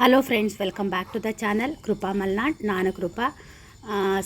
Hello friends welcome back to the channel Krupa Malnad ನಾನು ಕೃಪಾ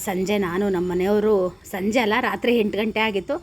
ಸಂಜೆ ನಾನು ನಮ್ಮ ಮನೆಯವರು, ಸಂಜೆ ಅಲ್ಲ, ರಾತ್ರಿ ಎಂಟು ಗಂಟೆ ಆಗಿತ್ತು.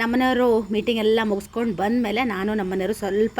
ನಮ್ಮನೆಯವರು ಮೀಟಿಂಗ್ ಎಲ್ಲ ಮುಗಿಸ್ಕೊಂಡು ಬಂದಮೇಲೆ ನಾನು ನಮ್ಮನೆಯವರು ಸ್ವಲ್ಪ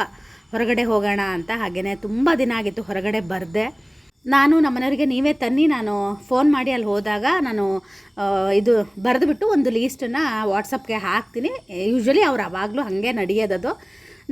ಹೊರಗಡೆ ಹೋಗೋಣ ಅಂತ ಹಾಗೇ ತುಂಬ ದಿನ ಆಗಿತ್ತು ಹೊರಗಡೆ ಬರದೆ. ನಾನು ನಮ್ಮ ಮನೆಯವರಿಗೆ ನೀವೇ ತನ್ನಿ, ನಾನು ಫೋನ್ ಮಾಡಿ ಅಲ್ಲಿ ಹೋದಾಗ ನಾನು ಇದು ಬರೆದುಬಿಟ್ಟು ಒಂದು ಲೀಸ್ಟನ್ನು ವಾಟ್ಸಪ್ಗೆ ಹಾಕ್ತೀನಿ. ಯೂಶ್ವಲಿ ಅವ್ರು ಅವಾಗಲೂ ಹಾಗೆ ನಡೆಯೋದದು.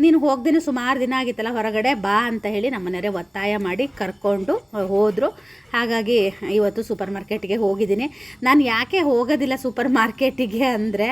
ನೀನು ಹೋಗ್ದೇ ಸುಮಾರು ದಿನ ಆಗಿತ್ತಲ್ಲ, ಹೊರಗಡೆ ಬಾ ಅಂತ ಹೇಳಿ ನಮ್ಮ ಮನೆಯವರೇ ಒತ್ತಾಯ ಮಾಡಿ ಕರ್ಕೊಂಡು ಹೋದರು. ಹಾಗಾಗಿ ಇವತ್ತು ಸೂಪರ್ ಮಾರ್ಕೆಟಿಗೆ ಹೋಗಿದ್ದೀನಿ. ನಾನು ಯಾಕೆ ಹೋಗೋದಿಲ್ಲ ಸೂಪರ್ ಮಾರ್ಕೆಟಿಗೆ ಅಂದರೆ,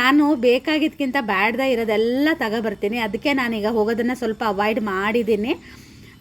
ನಾನು ಬೇಕಾಗಿದ್ದಕ್ಕಿಂತ ಬ್ಯಾಡ್ದ ಇರೋದೆಲ್ಲ ತಗೋಬರ್ತೀನಿ. ಅದಕ್ಕೆ ನಾನೀಗ ಹೋಗೋದನ್ನು ಸ್ವಲ್ಪ ಅವಾಯ್ಡ್ ಮಾಡಿದ್ದೀನಿ.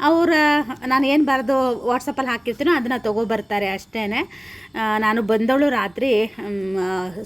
ಅವರ, ನಾನು ಏನು ಬರೆದು ವಾಟ್ಸಪ್ಪಲ್ಲಿ ಹಾಕಿರ್ತೀನೋ ಅದನ್ನು ತೊಗೊಬರ್ತಾರೆ ಅಷ್ಟೇ ನಾನು ಬಂದವಳು ರಾತ್ರಿ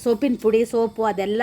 ಸೋಪಿನ ಪುಡಿ, ಸೋಪು ಅದೆಲ್ಲ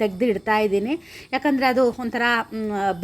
ತೆಗೆದು ಇಡ್ತಾ ಇದ್ದೀನಿ. ಯಾಕಂದರೆ ಅದು ಒಂಥರ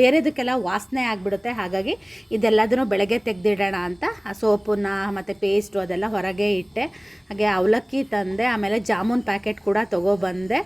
ಬೇರೆದಕ್ಕೆಲ್ಲ ವಾಸನೆ ಆಗಿಬಿಡುತ್ತೆ. ಹಾಗಾಗಿ ಇದೆಲ್ಲದನ್ನು ಬೆಳಗ್ಗೆ ತೆಗೆದಿಡೋಣ ಅಂತ, ಆ ಸೋಪನ್ನ ಮತ್ತು ಪೇಸ್ಟು ಅದೆಲ್ಲ ಹೊರಗೆ ಇಟ್ಟೆ. ಹಾಗೆ ಅವಲಕ್ಕಿ ತಂದೆ, ಆಮೇಲೆ ಜಾಮೂನ್ ಪ್ಯಾಕೆಟ್ ಕೂಡ ತೊಗೊಬಂದೆ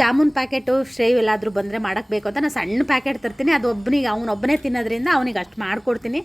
ಜಾಮೂನ್ ಪ್ಯಾಕೆಟು ಶ್ರೇವ್ ಎಲ್ಲಾದರೂ ಬಂದರೆ ಮಾಡೋಕ್ಕೆ ಬೇಕು ಅಂತ. ನಾನು ಸಣ್ಣ ಪ್ಯಾಕೆಟ್ ತರ್ತೀನಿ. ಅದು ಒಬ್ಬನಿಗೆ ಅವನೊಬ್ಬನೇ ತಿನ್ನೋದ್ರಿಂದ ಅವನಿಗೆ ಅಷ್ಟು ಮಾಡಿಕೊಡ್ತೀನಿ.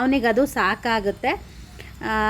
ಅವನಿಗೆ ಅದು ಸಾಕಾಗುತ್ತೆ.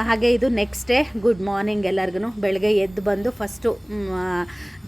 ಹಾಗೆ ಇದು ನೆಕ್ಸ್ಟ್ ಡೇ ಗುಡ್ ಮಾರ್ನಿಂಗ್ ಎಲ್ಲರಿಗೂ ಬೆಳಗ್ಗೆ ಎದ್ದು ಬಂದು ಫಸ್ಟು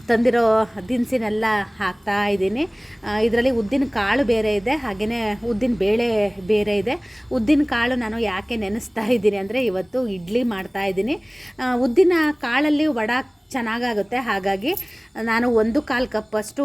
ತಂದಿರೋ ದಿನಸಿನೆಲ್ಲ ಹಾಕ್ತಾ ಇದ್ದೀನಿ. ಇದರಲ್ಲಿ ಉದ್ದಿನ ಕಾಳು ಬೇರೆ ಇದೆ. ಹಾಗೆಯೇ ಉದ್ದಿನ ಬೇಳೆ ಬೇರೆ ಇದೆ. ಉದ್ದಿನ ಕಾಳು ನಾನು ಯಾಕೆ ನೆನೆಸ್ತಾ ಇದ್ದೀನಿ ಅಂದರೆ ಇವತ್ತು ಇಡ್ಲಿ ಮಾಡ್ತಾ ಇದ್ದೀನಿ. ಉದ್ದಿನ ಕಾಳಲ್ಲಿ ವಡ ಚೆನ್ನಾಗಾಗುತ್ತೆ. ಹಾಗಾಗಿ ನಾನು ಒಂದು ಕಾಲು ಕಪ್ಪಷ್ಟು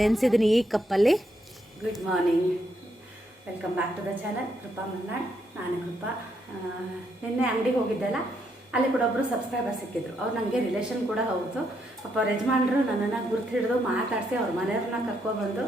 ನೆನೆಸಿದ್ದೀನಿ ಈ ಕಪ್ಪಲ್ಲಿ. Good morning welcome back to the channel Krupa Malnad ನಾನು ಕೃಪಾ. ನಿನ್ನೆ ಅಂಗಡಿಗೆ ಹೋಗಿದ್ದಲ್ಲ, ಅಲ್ಲಿ ಕೂಡ ಒಬ್ಬರು ಸಬ್ಸ್ಕ್ರೈಬರ್ ಸಿಕ್ಕಿದ್ರು. ಅವ್ರು ನನಗೆ ರಿಲೇಷನ್ ಕೂಡ ಹೌದು. ಪಾಪ ಅವ್ರ ಯಜಮಾನರು ನನ್ನನ್ನು ಗುರ್ತು ಹಿಡಿದು ಮಾತಾಡಿಸಿ ಅವ್ರ ಮನೆಯವ್ರನ್ನ ಕರ್ಕೊಬಂದು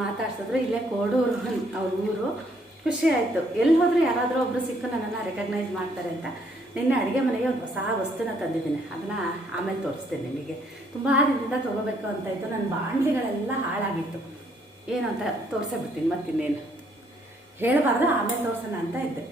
ಮಾತಾಡ್ಸಿದ್ರು. ಇಲ್ಲೇ ಕೋಡೂರು ಅವ್ರ ಊರು. ಖುಷಿ ಆಯಿತು. ಎಲ್ಲಿ ಹೋದರೂ ಯಾರಾದರೂ ಒಬ್ಬರು ಸಿಕ್ಕು ನನ್ನನ್ನು ರೆಕಗ್ನೈಸ್ ಮಾಡ್ತಾರೆ ಅಂತ. ನಿನ್ನೆ ಅಡುಗೆ ಮನೆಗೆ ಒಂದು ಹೊಸ ವಸ್ತುನ ತಂದಿದ್ದೀನಿ. ಅದನ್ನು ಆಮೇಲೆ ತೋರಿಸ್ತೀನಿ ನಿಮಗೆ. ತುಂಬ ದಿನದಿಂದ ತೊಗೋಬೇಕು ಅಂತ ಇತ್ತು. ನನ್ನ ಬಾಣಲಿಗಳೆಲ್ಲ ಹಾಳಾಗಿತ್ತು. ಏನು ಅಂತ ತೋರಿಸೇ ಬಿಡ್ತೀನಿ ಮತ್ತಿನ್ನೇನು. ಹೇಳಬಾರ್ದು, ಆಮೇಲೆ ತೋರಿಸೋಣ ಅಂತ ಇದ್ದೆ.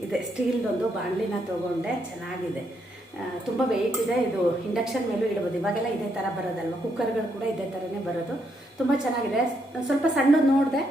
ಇದೆ, ಸ್ಟೀಲ್ದೊಂದು ಬಾಣಲಿನ ತೊಗೊಂಡೆ. ಚೆನ್ನಾಗಿದೆ. ತುಂಬ ವೆಯ್ಟ್ ಇದೆ. ಇದು ಇಂಡಕ್ಷನ್ ಮೇಲೂ ಇಡ್ಬೋದು. ಇವಾಗೆಲ್ಲ ಇದೇ ಥರ ಬರೋದಲ್ವ? ಕುಕ್ಕರ್ಗಳು ಕೂಡ ಇದೇ ಥರನೇ ಬರೋದು. ತುಂಬ ಚೆನ್ನಾಗಿದೆ. ಸ್ವಲ್ಪ ಸಣ್ಣದು ನೋಡಿದೆ.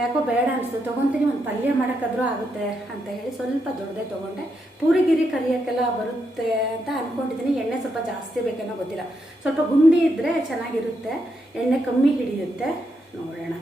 ಯಾಕೋ ಬೇಡ ಅನಿಸ್ತು ತೊಗೊತೀನಿ, ಒಂದು ಪಲ್ಯ ಮಾಡೋಕ್ಕಾದ್ರೂ ಆಗುತ್ತೆ ಅಂತ ಹೇಳಿ ಸ್ವಲ್ಪ ದೊಡ್ಡದೇ ತೊಗೊಂಡೆ. ಪೂರಿಗಿರಿ ಕಲಿಯೋಕ್ಕೆಲ್ಲ ಬರುತ್ತೆ ಅಂತ ಅಂದ್ಕೊಂಡಿದ್ದೀನಿ ಎಣ್ಣೆ ಸ್ವಲ್ಪ ಜಾಸ್ತಿ ಬೇಕೇನೋ ಗೊತ್ತಿಲ್ಲ. ಸ್ವಲ್ಪ ಗುಂಡಿ ಇದ್ದರೆ ಚೆನ್ನಾಗಿರುತ್ತೆ. ಎಣ್ಣೆ ಕಮ್ಮಿ ಹಿಡಿಯುತ್ತೆ. ನೋಡೋಣ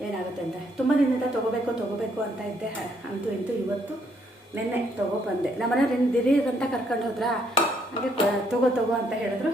ಏನಾಗುತ್ತೆ ಅಂತ. ತುಂಬ ದಿನದಿಂದ ತೊಗೋಬೇಕು ತೊಗೋಬೇಕು ಅಂತ ಇದ್ದೆ. ಅಂತೂ, ಇಂತೂ ಇವತ್ತು ನಿನ್ನೆ ತೊಗೊಬಂದೆ ನಮ್ಮನೆ ಅಂತ ಕರ್ಕೊಂಡು ಹೋದ್ರ? ಹಾಗೆ ತಗೋ ತಗೋ ಅಂತ ಹೇಳಿದ್ರು.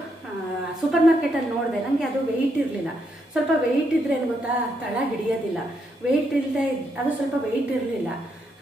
ಸೂಪರ್ ಮಾರ್ಕೆಟಲ್ಲಿ ನೋಡಿದೆ. ನನಗೆ ಅದು ವೆಯ್ಟ್ ಇರಲಿಲ್ಲ. ಸ್ವಲ್ಪ ವೆಯ್ಟ್ ಇದ್ರೆ ಏನು ಗೊತ್ತಾ? ತಳ ಹಿಡಿಯೋದಿಲ್ಲ. ವೆಯ್ಟ್ ಇಲ್ಲದೆ ಅದು ಸ್ವಲ್ಪ ವೆಯ್ಟ್ ಇರಲಿಲ್ಲ.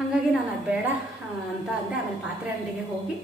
ಹಾಗಾಗಿ ನಾನು ಅದು ಬೇಡ ಅಂತ ಅಂದೆ. ಆಮೇಲೆ ಪಾತ್ರೆ ಅಂಗಡಿಗೆ ಹೋಗಿ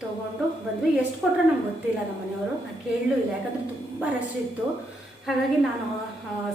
ತೊಗೊಂಡು ಬಂದ್ವಿ. ಎಷ್ಟು ಕೊಟ್ಟರು ನಂಗೆ ಗೊತ್ತಿಲ್ಲ ನಮ್ಮ ಮನೆಯವರು. ನಾನು ಕೇಳಲೂ ಇಲ್ಲ. ಯಾಕಂದರೆ ತುಂಬ ರಶ್ ಇತ್ತು. ಹಾಗಾಗಿ ನಾನು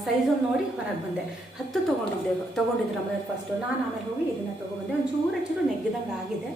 ಸೈಜನ್ನು ನೋಡಿ ಹೊರಗೆ ಬಂದೆ. ಹತ್ತು ತೊಗೊಂಡಿದ್ದೆ, ತೊಗೊಂಡಿದ್ರು ನಮ್ಮ ಫಸ್ಟು ನಾನು ಆಮೇಲೆ ಹೋಗಿ ಇದನ್ನು ತೊಗೊಬಂದೆ ಒಂದು ಚೂರು ನೆಗ್ಗಿದಂಗೆ ಆಗಿದೆ.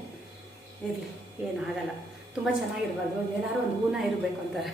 ಇರಲಿ ಏನಾಗಲ್ಲ ತುಂಬ ಚೆನ್ನಾಗಿರ್ಬಾರ್ದು. ಏನಾದ್ರು ಒಂದು ಹೂನ ಇರಬೇಕು ಅಂತಾರೆ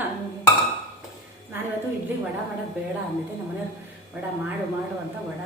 ನಾನಿವತ್ತು ಇಡ್ಲಿ ವಡ ಮಾಡೋದು ಬೇಡ ಅಂದಿದ್ದೆ. ನಮ್ಮನೆಯವ್ರು ವಡ ಮಾಡು ಮಾಡು ಅಂತ ವಡ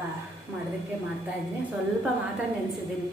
ಮಾಡೋದಕ್ಕೆ ಮಾಡ್ತಾ ಇದ್ದೀನಿ. ಸ್ವಲ್ಪ ಮಾತ್ರ ನೆನೆಸಿದ್ದೀನಿ.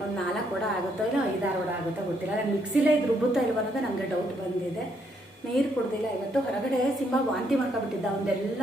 ಒಂದು ನಾಲ್ಕು ವಡ ಆಗುತ್ತೋ ಇಲ್ಲ ಐದಾರು ವಡ ಆಗುತ್ತೋ ಗೊತ್ತಿಲ್ಲ. ನಾನು ಮಿಕ್ಸಿಲೇ ಇದು ರುಬ್ಬುತ್ತಾ ಇಲ್ವ ಅನ್ನೋದು ನನಗೆ ಡೌಟ್ ಬಂದಿದೆ. ನೀರು ಕುಡ್ದಿಲ್ಲ. ಇವತ್ತು ಹೊರಗಡೆ ಸಿಂಹ ವಾಂತಿ ಮಾಡ್ಕೊಬಿಟ್ಟಿದ್ದ ಅವನ್ನೆಲ್ಲ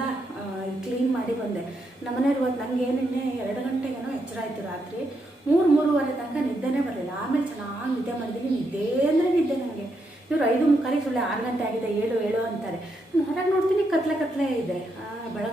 ಕ್ಲೀನ್ ಮಾಡಿ ಬಂದೆ. ನಮ್ಮನೆಯವ್ರು ಇವತ್ತು ನನಗೆ ಏನಿನ್ನೆ ಎರಡು ಗಂಟೆಗೇನೋ ಎಚ್ಚರ ಆಯಿತು ರಾತ್ರಿ. ಮೂರು ಮೂರುವರೆ ತನಕ ನಿದ್ದೆನೇ ಬರಲಿಲ್ಲ. ಆಮೇಲೆ ಚೆನ್ನಾಗಿ ನಿದ್ದೆ ಮಾಡಿದ್ದೀನಿ ನಿದ್ದೆ ಅಂದರೆ ನಿದ್ದೆ ನನಗೆ ಇವರು ಐದು ಮುಕ್ಕಾಲಿಗೆ ಸುಳ್ಳೆ ಆರು ಗಂಟೆ ಆಗಿದೆ. ಏಳು ಏಳು ಅಂತಾರೆ. ನಾನು ಹೊರಗೆ ನೋಡ್ತೀನಿ ಕತ್ಲೆ ಕತ್ಲೆ ಇದೆ. ಆ,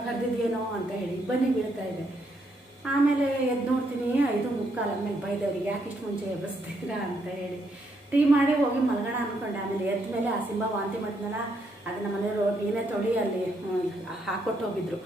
ಕರೆದಿದ್ಯೇನೋ ಅಂತ ಹೇಳಿ ಇಬ್ಬನಿ ಬೀಳ್ತಾ ಇದೆ. ಆಮೇಲೆ ಎದ್ದು ನೋಡ್ತೀನಿ ಐದು ಮುಕ್ಕಾಲು ಆಮೇಲೆ ಬೈದವ್ರಿಗೆ ಯಾಕೆ ಇಷ್ಟು ಮುಂಚೆ ಎಬ್ಬಿಸ್ತೀರಾ ಅಂತ ಹೇಳಿ. ಟೀ ಮಾಡಿ ಹೋಗಿ ಮಲಗೋಣ ಅಂದ್ಕೊಂಡೆ ಆಮೇಲೆ ಎದ್ದ ಮೇಲೆ ಆ ಸಿಂಬ ವಾಂತಿ ಮಾಡಿದ್ನಲ್ಲ ನಮ್ಮ ಮನೆಯವರು ನೀನೇ ತೊಳಿ ಅಲ್ಲಿ ಹಾಕೊಟ್ಟು ಹೋಗಿದ್ರು.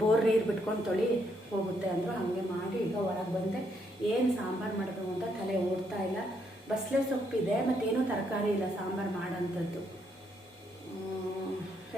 ಬೋರ್ ನೀರು ಬಿಟ್ಕೊಂಡು ತೊಳಿ ಹೋಗುತ್ತೆ ಅಂದರು. ಹಾಗೆ ಮಾಡಿ ಈಗ ಒಳಗೆ ಬಂದೆ. ಏನು ಸಾಂಬಾರು ಮಾಡಬೇಕು ಅಂತ ತಲೆ ಓಡ್ತಾ ಇಲ್ಲ. ಬಸ್ಲೆ ಸೊಪ್ಪಿದೆ, ಮತ್ತೇನು ತರಕಾರಿ ಇಲ್ಲ, ಸಾಂಬಾರು ಮಾಡೋಂಥದ್ದು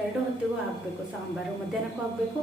ಎರಡು ಹೊತ್ತಿಗೂ ಆಗಬೇಕು ಸಾಂಬಾರು. ಮಧ್ಯಾಹ್ನಕ್ಕೂ ಆಗಬೇಕು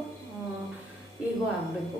ಈಗೂ ಆಗಬೇಕು.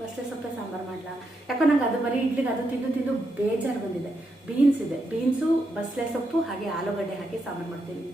ಬಸ್ಲೆ ಸೊಪ್ಪೆ ಸಾಂಬಾರು ಮಾಡಲ? ಯಾಕೋ ನಂಗೆ ಅದು ಬರೀ ಇಡ್ಲಿಗೆ ಅದು ತಿಂದು ತಿಂದು ಬೇಜಾರು ಬಂದಿದೆ. ಬೀನ್ಸ್ ಇದೆ. ಬೀನ್ಸು ಬಸ್ಲೆ ಸೊಪ್ಪು, ಹಾಗೆ ಆಲೂಗಡ್ಡೆ ಹಾಕಿ ಸಾಂಬಾರು ಮಾಡ್ತೀನಿ.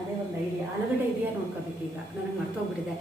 ಅದೇ ಒಂದು ಐಡಿಯಾ ಆಲೂಗಡ್ಡೆ ಇದೆಯಾ ನೋಡ್ಕೋಬೇಕು ಈಗ. ನನಗೆ ಮರ್ತೋಗ್ಬಿಟ್ಟಿದೆ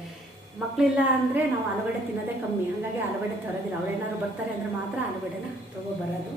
ಮಕ್ಕಳಿಲ್ಲ ಅಂದರೆ ನಾವು ಆಲೂಗಡ್ಡೆ ತಿನ್ನೋದೇ ಕಮ್ಮಿ. ಹಾಗಾಗಿ ಆಲೂಗಡ್ಡೆ ತರೋದಿಲ್ಲ. ಅವರೇನಾದ್ರು ಬರ್ತಾರೆ ಅಂದರೆ ಮಾತ್ರ ಆಲೂಗಡ್ಡೆನ ತೊಗೊಬರೋದು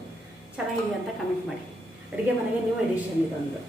ಚೆನ್ನಾಗಿದೆ ಅಂತ ಕಮೆಂಟ್ ಮಾಡಿ. ಅಡುಗೆ ಮನೆಗೆ ನ್ಯೂ ಎಡಿಷನ್ ಇದೊಂದು.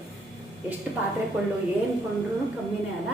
ಎಷ್ಟು ಪಾತ್ರೆ ಕೊಳ್ಳು, ಏನು ಕೊಂಡ್ರೂ ಕಮ್ಮಿನೇ ಅಲ್ಲ.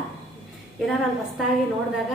ಏನಾರು ಅಲ್ಲಿ ಹೊಸ್ದಾಗಿ ನೋಡಿದಾಗ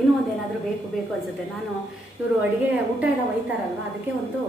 ಇನ್ನೂ ಒಂದು ಏನಾದರೂ ಬೇಕು ಬೇಕು ಅನಿಸುತ್ತೆ. ನಾನು ಇವರು ಅಡುಗೆ ಊಟ ಎಲ್ಲ ಒಯ್ತಾರಲ್ವ, ಅದಕ್ಕೆ ಒಂದು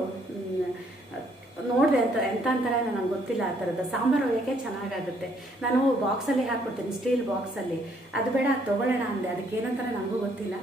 ನೋಡಿದೆ ಅಂತ ಎಂಥ ಅಂತಾರೆ ನನಗೆ ಗೊತ್ತಿಲ್ಲ ಆ ಥರದ್ದು ಸಾಂಬಾರು ಒಯ್ಯೋಕ್ಕೆ ಚೆನ್ನಾಗಾಗುತ್ತೆ. ನಾನು ಬಾಕ್ಸಲ್ಲಿ ಹಾಕ್ಕೊಡ್ತೀನಿ ಸ್ಟೀಲ್ ಬಾಕ್ಸಲ್ಲಿ. ಅದು ಬೇಡ, ಅದು ತೊಗೊಳ್ಳೋಣ ಅಂದೆ. ಅದಕ್ಕೆ ಏನಂತಾರೆ ನನಗೂ ಗೊತ್ತಿಲ್ಲ.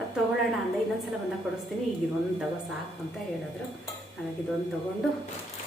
ಅದು ತೊಗೊಳ್ಳೋಣ ಅಂದೆ. ಇನ್ನೊಂದ್ಸಲ ಬಂದಾಗ ಕೊಡಿಸ್ತೀನಿ. ಈಗ ಒಂದು ತಗೋ ಸಾಕು ಅಂತ ಹೇಳಿದ್ರು. ಹಾಗಾಗಿ ಇದೊಂದು ತೊಗೊಂಡು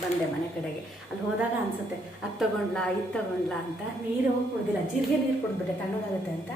ಬಂದೆ ಮನೆ ಕಡೆಗೆ. ಅಲ್ಲಿ ಹೋದಾಗ ಅನಿಸುತ್ತೆ, ಅದು ತೊಗೊಂಡ್ಲಾ, ಇದು ತೊಗೊಂಡ್ಲಾ ಅಂತ ನೀರು ಕುಡಿದಿಲ್ಲ. ಜೀರಿಗೆ ನೀರು ಕುಡಿದ್ಬಿಟ್ಟೆ, ತಣ್ಣಗಾಗುತ್ತೆ ಅಂತ.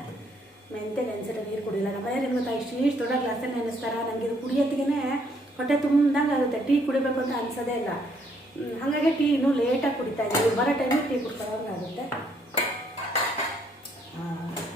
ಮೆಂತೆ ನೆನೆಸಿದ್ರೆ ನೀರು ಕುಡಿಲ್ಲ ನಮ್ಮ ಏನು ಗೊತ್ತಾ, ಇಷ್ಟು ನೀರು ದೊಡ್ಡ ಗ್ಲಾಸೇ ನೆನೆಸ್ತಾರ? ನನಗೆ ಇದು ಕುಡಿಯೋತ್ತಿಗೆ ಹೊಟ್ಟೆ ತುಂಬ್ದಂಗೆ ಆಗುತ್ತೆ. ಟೀ ಕುಡಿಬೇಕು ಅಂತ ಅನಿಸೋದೇ ಇಲ್ಲ. ಹಾಗಾಗಿ ಟೀ ಇನ್ನೂ ಲೇಟಾಗಿ ಕುಡಿತಾ ಇದ್ದೀವಿ ಬರೋ ಟೈಮಿಗೆ ಟೀ ಕುಡ್ಕೊಳ್ಳೋಂಗೆ ಆಗುತ್ತೆ.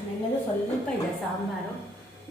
ನೆನ್ನೆದು ಸ್ವಲ್ಪ ಇದೆ, ಸಾಂಬಾರು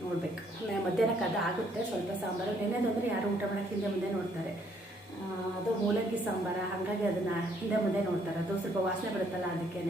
ನೋಡಬೇಕು. ಮಧ್ಯಾಹ್ನಕ್ಕೆ ಅದು ಆಗುತ್ತೆ, ಸ್ವಲ್ಪ ಸಾಂಬಾರು. ನೆನೆದು ಅಂದರೆ ಯಾರು ಊಟ ಮಾಡೋಕ್ಕೆ ಹಿಂದೆ ಮುಂದೆ ನೋಡ್ತಾರೆ. ಅದು ಮೂಲಂಗಿ ಸಾಂಬಾರ, ಹಾಗಾಗಿ ಅದನ್ನು ಹಿಂದೆ ಮುಂದೆ ನೋಡ್ತಾರೆ. ಅದು ಸ್ವಲ್ಪ ವಾಸನೆ ಬರುತ್ತಲ್ಲ ಅದಕ್ಕೇ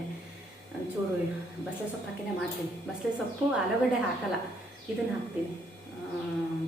ಒಂಚೂರು ಬಸಳೆ ಸೊಪ್ಪು ಹಾಕಿನೇ ಮಾಡ್ತೀನಿ. ಬಸಳೆ ಸೊಪ್ಪು, ಆಲೂಗಡ್ಡೆ ಹಾಕಲ್ಲ. ಇದನ್ನು ಹಾಕ್ತೀನಿ.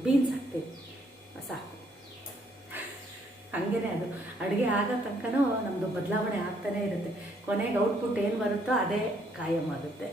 ಬೀನ್ಸ್ ಹಾಕ್ತೀನಿ. ಸಾಕು. ಹಾಗೇನೆ ಅದು. ಅಡುಗೆ ಆಗೋ ತನಕನೂ ನಮ್ಮದು ಬದಲಾವಣೆ ಆಗ್ತಾನೇ ಇರುತ್ತೆ. ಕೊನೆಗೆ ಔಟ್ಪುಟ್ ಏನು ಬರುತ್ತೋ ಅದೇ ಕಾಯಂ ಆಗುತ್ತೆ.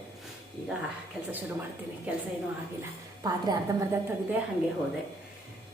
ಈಗ ಕೆಲಸ ಶುರು ಮಾಡ್ತೀನಿ. ಕೆಲಸ ಏನೂ ಆಗಿಲ್ಲ. ಪಾತ್ರೆ ಅರ್ಧಂಬರ್ಧ ತೆಗೆದೇ ಹಾಗೆ ಹೋದೆ.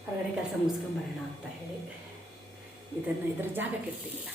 ಹೊರಗಡೆ ಕೆಲಸ ಮುಗಿಸ್ಕೊಂಬರೋಣ ಅಂತ. ಇದನ್ನು ಇದರ ಜಾಗಕ್ಕೆ ಇರ್ತೀನಿಲ್ಲ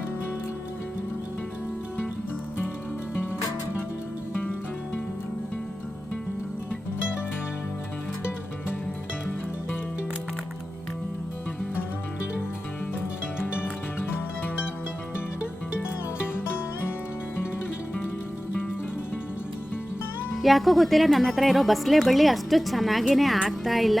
ಯಾಕೋ ಗೊತ್ತಿಲ್ಲ, ನನ್ನ ಹತ್ರ ಇರೋ ಬಸಳೆ ಬಳ್ಳಿ ಅಷ್ಟು ಚೆನ್ನಾಗಿಯೇ ಆಗ್ತಾ ಇಲ್ಲ.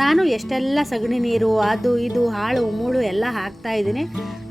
ನಾನು ಎಷ್ಟೆಲ್ಲ ಸಗಣಿ ನೀರು, ಅದು ಇದು, ಹಾಳು, ಮೂಳು ಎಲ್ಲ ಹಾಕ್ತಾ ಇದ್ದೀನಿ.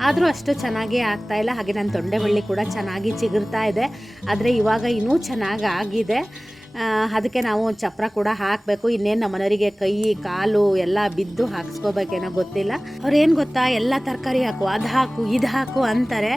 ಆದರೂ ಅಷ್ಟು ಚೆನ್ನಾಗೇ ಆಗ್ತಾ ಇಲ್ಲ. ಹಾಗೆ ನನ್ನ ತೊಂಡೆ ಬಳ್ಳಿ ಕೂಡ ಚೆನ್ನಾಗಿ ಚಿಗುರ್ತಾ ಇದೆ. ಆದರೆ ಇವಾಗ ಇನ್ನೂ ಚೆನ್ನಾಗಿ ಆಗಿದೆ. ಅದಕ್ಕೆ ನಾವು ಚಪ್ರ ಕೂಡ ಹಾಕಬೇಕು. ಇನ್ನೇನು ನಮ್ಮ ಮನೆಯವರಿಗೆ ಕೈ, ಕಾಲು ಎಲ್ಲ ಬಿದ್ದು ಹಾಕ್ಸ್ಕೋಬೇಕೇನೋ ಗೊತ್ತಿಲ್ಲ. ಅವ್ರೇನು ಗೊತ್ತಾ, ಎಲ್ಲ ತರಕಾರಿ ಹಾಕು, ಅದು ಹಾಕು, ಇದು ಹಾಕು ಅಂತಾರೆ.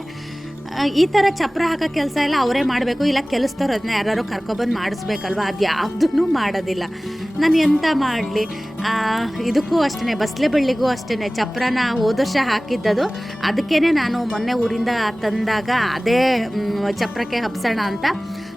ಈ ಥರ ಚಪ್ರ ಹಾಕೋ ಕೆಲಸ ಎಲ್ಲ ಅವರೇ ಮಾಡಬೇಕು. ಇಲ್ಲ ಕೆಲಸದವ್ರು ಅದನ್ನ ಯಾರು ಕರ್ಕೊಬಂದು ಮಾಡಿಸ್ಬೇಕಲ್ವ? ಅದು ಯಾವುದೂ ಮಾಡೋದಿಲ್ಲ. ನಾನು ಎಂತ ಮಾಡಲಿ? ಇದಕ್ಕೂ ಅಷ್ಟೇ ಬಸ್ಲೆ ಬಳ್ಳಿಗೂ ಅಷ್ಟೇ ಚಪ್ರನ ಹೋದ ವರ್ಷ ಹಾಕಿದ್ದದು. ಅದಕ್ಕೇ ನಾನು ಮೊನ್ನೆ ಊರಿಂದ ತಂದಾಗ ಅದೇ ಚಪ್ರಕ್ಕೆ ಹಬ್ಸೋಣ ಅಂತ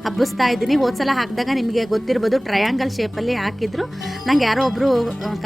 ಹಬ್ಬಿಸ್ತಾ ಇದ್ದೀನಿ. ಹೋದ್ಸಲ ಹಾಕಿದಾಗ ನಿಮಗೆ ಗೊತ್ತಿರ್ಬೋದು ಟ್ರಯಾಂಗಲ್ ಶೇಪಲ್ಲಿ ಹಾಕಿದ್ರು. ನಂಗೆ ಯಾರೋ ಒಬ್ಬರು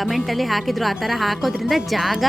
ಕಮೆಂಟಲ್ಲಿ ಹಾಕಿದ್ರು, ಆ ಥರ ಹಾಕೋದ್ರಿಂದ ಜಾಗ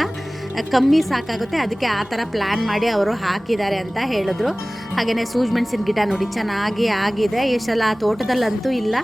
ಕಮ್ಮಿ ಸಾಕಾಗುತ್ತೆ. ಅದಕ್ಕೆ ಆ ಥರ ಪ್ಲ್ಯಾನ್ ಮಾಡಿ ಅವರು ಹಾಕಿದ್ದಾರೆ ಅಂತ ಹೇಳಿದ್ರು. ಹಾಗೆಯೇ ಸೂಜ್ ಮೆಣಸಿನ ಗಿಡ ನೋಡಿ, ಚೆನ್ನಾಗಿ ಆಗಿದೆ. ಎಷ್ಟೆಲ್ಲ ಆ ತೋಟದಲ್ಲಂತೂ ಇಲ್ಲ.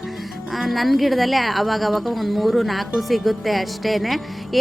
ನನ್ನ ಗಿಡದಲ್ಲೇ ಅವಾಗ ಒಂದು ಮೂರು, ನಾಲ್ಕು ಸಿಗುತ್ತೆ ಅಷ್ಟೇ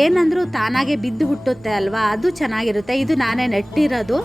ಏನಂದರೂ ತಾನಾಗೆ ಬಿದ್ದು ಹುಟ್ಟುತ್ತೆ ಅಲ್ವಾ? ಅದು ಚೆನ್ನಾಗಿರುತ್ತೆ. ಇದು ನಾನೇ ನೆಟ್ಟಿರೋದು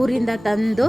ಊರಿಂದ ತಂದು.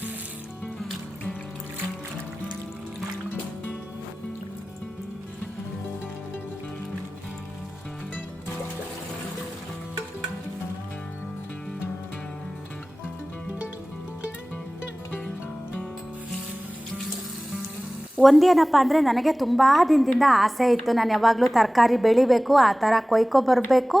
ಒಂದೇನಪ್ಪ ಅಂದರೆ ನನಗೆ ತುಂಬ ದಿನದಿಂದ ಆಸೆ ಇತ್ತು. ನಾನು ಯಾವಾಗಲೂ ತರಕಾರಿ ಬೆಳಿಬೇಕು, ಆ ಥರ ಕೊಯ್ಕೊ ಬರಬೇಕು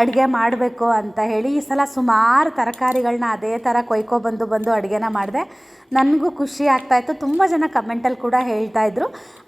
ಅಡುಗೆ ಮಾಡಬೇಕು ಅಂತ ಹೇಳಿ ಈ ಸಲ ಸುಮಾರು ತರಕಾರಿಗಳನ್ನ ಅದೇ ಥರ ಕೊಯ್ಕೊ ಬಂದು ಬಂದು ಅಡುಗೆನ ಮಾಡಿದೆ. ನನಗೂ ಖುಷಿ ಆಗ್ತಾಯಿತ್ತು ತುಂಬ ಜನ ಕಮೆಂಟಲ್ಲಿ ಕೂಡ ಹೇಳ್ತಾಯಿದ್ರು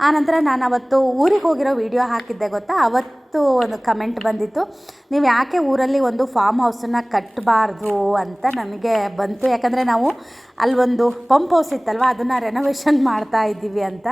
ಆನಂತರ ನಾನು ಅವತ್ತು ಊರಿಗೆ ಹೋಗಿರೋ ವಿಡಿಯೋ ಹಾಕಿದ್ದೆ ಗೊತ್ತಾ? ಅವತ್ತು ಒಂದು ಕಮೆಂಟ್ ಬಂದಿತ್ತು. ನೀವು ಯಾಕೆ ಊರಲ್ಲಿ ಒಂದು ಫಾರ್ಮ್ ಹೌಸನ್ನು ಕಟ್ಟಬಾರ್ದು ಅಂತ ನಮಗೆ ಬಂತು. ಯಾಕಂದರೆ ನಾವು ಅಲ್ಲೊಂದು ಪಂಪ್ ಹೌಸ್ ಇತ್ತಲ್ವ, ಅದನ್ನು ರೆನೋವೇಷನ್ ಮಾಡ್ತಾ ಇದ್ದೀವಿ ಅಂತ.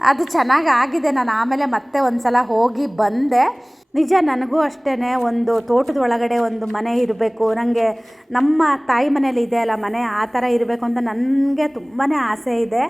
ಅದು ಚೆನ್ನಾಗಿ ಆಗಿದೆ. ನಾನು ಆಮೇಲೆ ಮತ್ತೆ ಒಂದು ಸಲ ಹೋಗಿ ಬಂದೆ. ನಿಜ ನನಗೂ ಅಷ್ಟೇ ಒಂದು ತೋಟದ ಒಳಗಡೆ ಒಂದು ಮನೆ ಇರಬೇಕು. ನನಗೆ ನಮ್ಮ ತಾಯಿ ಮನೇಲಿ ಇದೆ ಅಲ್ಲ ಮನೆ, ಆ ಥರ ಇರಬೇಕು ಅಂತ ನನಗೆ ತುಂಬಾ ಆಸೆ ಇದೆ.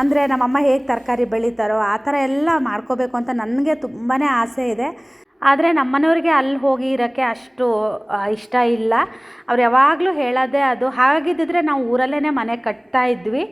ಅಂದರೆ ನಮ್ಮಮ್ಮ ಹೇಗೆ ತರಕಾರಿ ಬೆಳೀತಾರೋ ಆ ಥರ ಎಲ್ಲ ಮಾಡ್ಕೋಬೇಕು ಅಂತ ನನಗೆ ತುಂಬಾ ಆಸೆ ಇದೆ. ಆದರೆ ನಮ್ಮನೆಯವ್ರಿಗೆ ಅಲ್ಲಿ ಹೋಗಿ ಇರೋಕ್ಕೆ ಅಷ್ಟು ಇಷ್ಟ ಇಲ್ಲ. ಅವ್ರು ಯಾವಾಗಲೂ ಹೇಳೋದೇ ಅದು. ಹಾಗಿದ್ದಿದ್ರೆ ನಾವು ಊರಲ್ಲೇ ಮನೆ ಕಟ್ತಾ ಇದ್ವಿ.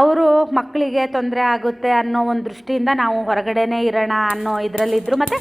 ಅವರು ಮಕ್ಕಳಿಗೆ ತೊಂದರೆ ಆಗುತ್ತೆ ಅನ್ನೋ ಒಂದು ದೃಷ್ಟಿಯಿಂದ ನಾವು ಹೊರಗಡೆನೇ ಇರೋಣ ಅನ್ನೋ ಇದರಲ್ಲಿದ್ದರು ಮತ್ತು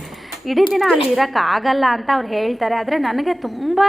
ಇಡೀ ದಿನ ಅಲ್ಲಿ ಇರೋಕ್ಕಾಗಲ್ಲ ಅಂತ ಅವ್ರು ಹೇಳ್ತಾರೆ. ಆದರೆ ನನಗೆ ತುಂಬ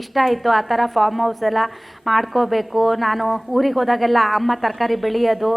ಇಷ್ಟ ಆಯಿತು ಆ ಥರ ಫಾರ್ಮ್ ಹೌಸ್ ಎಲ್ಲ ಮಾಡ್ಕೋಬೇಕು. ನಾನು ಊರಿಗೆ ಹೋದಾಗೆಲ್ಲ ಅಮ್ಮ ತರಕಾರಿ ಬೆಳೆಯೋದು.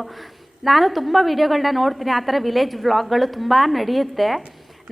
ನಾನು ತುಂಬ ವೀಡಿಯೋಗಳನ್ನ ನೋಡ್ತೀನಿ. ಆ ಥರ ವಿಲೇಜ್ ವ್ಲಾಗ್ಗಳು ತುಂಬ ನಡೆಯುತ್ತೆ.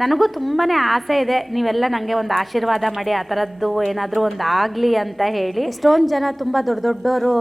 ನನಗೂ ತುಂಬಾ ಆಸೆ ಇದೆ. ನೀವೆಲ್ಲ ನನಗೆ ಒಂದು ಆಶೀರ್ವಾದ ಮಾಡಿ ಆ ಥರದ್ದು ಏನಾದರೂ ಒಂದು ಆಗಲಿ ಅಂತ ಹೇಳಿ. ಎಷ್ಟೊಂದು ಜನ ತುಂಬ ದೊಡ್ಡ ದೊಡ್ಡವರು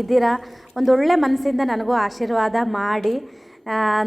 ಇದ್ದೀರಾ? ಒಂದೊಳ್ಳೆ ಮನಸ್ಸಿಂದ ನನಗೂ ಆಶೀರ್ವಾದ ಮಾಡಿ.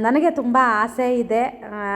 ನನಗೆ ತುಂಬ ಆಸೆ ಇದೆ.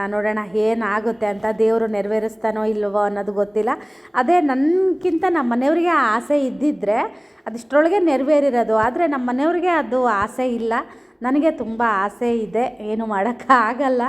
ನೋಡೋಣ ಏನಾಗುತ್ತೆ ಅಂತ ದೇವರು ನೆರವೇರಿಸ್ತಾನೋ ಇಲ್ಲವೋ ಅನ್ನೋದು ಗೊತ್ತಿಲ್ಲ. ಅದೇ ನನಗಿಂತ ನಮ್ಮ ಮನೆಯವ್ರಿಗೆ ಆಸೆ ಇದ್ದಿದ್ದರೆ ಅದಿಷ್ಟರೊಳಗೆ ನೆರವೇರಿರೋದು. ಆದರೆ ನಮ್ಮ ಮನೆಯವ್ರಿಗೆ ಅದು ಆಸೆ ಇಲ್ಲ. ನನಗೆ ತುಂಬ ಆಸೆ ಇದೆ. ಏನು ಮಾಡೋಕ್ಕಾಗಲ್ಲ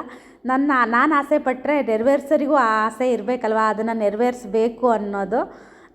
ನನ್ನ, ನಾನು ಆಸೆ ಪಟ್ಟರೆ ನೆರವೇರ್ಸೋರಿಗೂ ಆ ಆಸೆ ಇರಬೇಕಲ್ವ? ಅದನ್ನು ನೆರವೇರಿಸ್ಬೇಕು ಅನ್ನೋದು.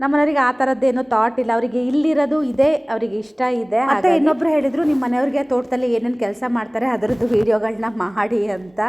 ನಮ್ಮನೆಯವ್ರಿಗೆ ಆ ಥರದ್ದೇನು ಥಾಟ್ ಇಲ್ಲ. ಅವರಿಗೆ ಇಲ್ಲಿರೋದು ಇದೆ ಅವರಿಗೆ ಇಷ್ಟ ಇದೆ. ಮತ್ತೆ ಇನ್ನೊಬ್ರು ಹೇಳಿದರು ನಿಮ್ಮ ಮನೆಯವ್ರಿಗೆ ತೋಟದಲ್ಲಿ ಏನೇನು ಕೆಲಸ ಮಾಡ್ತಾರೆ ಅದರದ್ದು ವೀಡಿಯೋಗಳನ್ನ ಮಾಡಿ ಅಂತ.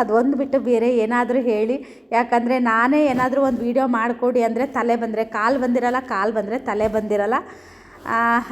ಅದು ಒಂದು ಬಿಟ್ಟು ಬೇರೆ ಏನಾದರೂ ಹೇಳಿ. ಯಾಕಂದರೆ ನಾನೇ ಏನಾದರೂ ಒಂದು ವೀಡಿಯೋ ಮಾಡಿಕೊಡಿ ಅಂದರೆ ತಲೆ ಬಂದರೆ ಕಾಲು ಬಂದಿರಲ್ಲ ಕಾಲು ಬಂದರೆ ತಲೆ ಬಂದಿರಲ್ಲ.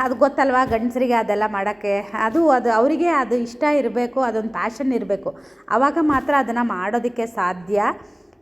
ಅದು ಗೊತ್ತಲ್ವಾ ಗಂಡಸರಿಗೆ ಅದೆಲ್ಲ ಮಾಡೋಕ್ಕೆ? ಅದು ಅದು ಅವರಿಗೆ ಅದು ಇಷ್ಟ ಇರಬೇಕು ಅದೊಂದು ಪ್ಯಾಷನ್ ಇರಬೇಕು. ಆವಾಗ ಮಾತ್ರ ಅದನ್ನು ಮಾಡೋದಕ್ಕೆ ಸಾಧ್ಯ.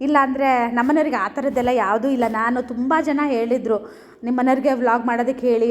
ಇಲ್ಲಾಂದರೆ ನಮ್ಮನೆಯವ್ರಿಗೆ ಆ ಥರದ್ದೆಲ್ಲ ಯಾವುದೂ ಇಲ್ಲ. ನಾನು ತುಂಬ ಜನ ಹೇಳಿದರು ನಿಮ್ಮ ಮನೆಯವ್ರಿಗೆ ವ್ಲಾಗ್ ಮಾಡೋದಕ್ಕೆ ಹೇಳಿ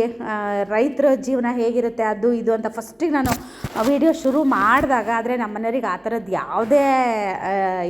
ರೈತರ ಜೀವನ ಹೇಗಿರುತ್ತೆ, ಅದು ಇದು ಅಂತ. ಫಸ್ಟಿಗೆ ನಾನು ವಿಡಿಯೋ ಶುರು ಮಾಡಿದಾಗ ಆದರೆ ನಮ್ಮ ಮನೆಯವ್ರಿಗೆ ಆ ಥರದ್ದು ಯಾವುದೇ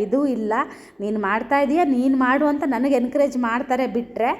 ಇದು ಇಲ್ಲ. ನೀನು ಮಾಡ್ತಾ ಇದೀಯ, ನೀನು ಮಾಡು ಅಂತ ನನಗೆ ಎನ್ಕರೇಜ್ ಮಾಡ್ತಾರೆ. ಬಿಟ್ಟರೆ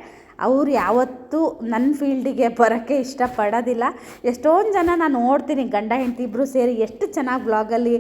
ಅವ್ರು ಯಾವತ್ತೂ ನನ್ನ ಫೀಲ್ಡಿಗೆ ಬರೋಕ್ಕೆ ಇಷ್ಟಪಡೋದಿಲ್ಲ. ಎಷ್ಟೊಂದು ಜನ ನಾನು ನೋಡ್ತೀನಿ, ಗಂಡ, ಹೆಂಡತಿ ಇಬ್ಬರು ಸೇರಿ ಎಷ್ಟು ಚೆನ್ನಾಗಿ ವ್ಲಾಗಲ್ಲಿ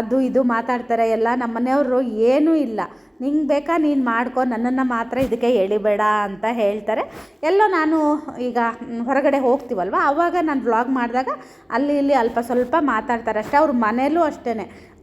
ಅದು ಇದು ಮಾತಾಡ್ತಾರೆ. ಎಲ್ಲ ನಮ್ಮ ಮನೆಯವರು ಏನೂ ಇಲ್ಲ. ನಿಂಗೆ ಬೇಕಾ ನೀನು ಮಾಡ್ಕೊ, ನನ್ನನ್ನು ಮಾತ್ರ ಇದಕ್ಕೆ ಎಳಿಬೇಡ ಅಂತ ಹೇಳ್ತಾರೆ. ಎಲ್ಲೋ ನಾನು ಈಗ ಹೊರಗಡೆ ಹೋಗ್ತೀವಲ್ವ? ಆವಾಗ ನಾನು ವ್ಲಾಗ್ ಮಾಡಿದಾಗ ಅಲ್ಲಿ ಇಲ್ಲಿ ಅಲ್ಪ ಸ್ವಲ್ಪ ಮಾತಾಡ್ತಾರೆ ಅಷ್ಟೇ. ಅವ್ರ ಮನೇಲೂ ಅಷ್ಟೇ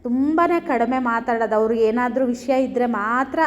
ತುಂಬಾ ಕಡಿಮೆ ಮಾತಾಡೋದು. ಅವ್ರಿಗೆ ಏನಾದರೂ ವಿಷಯ ಇದ್ದರೆ ಮಾತ್ರ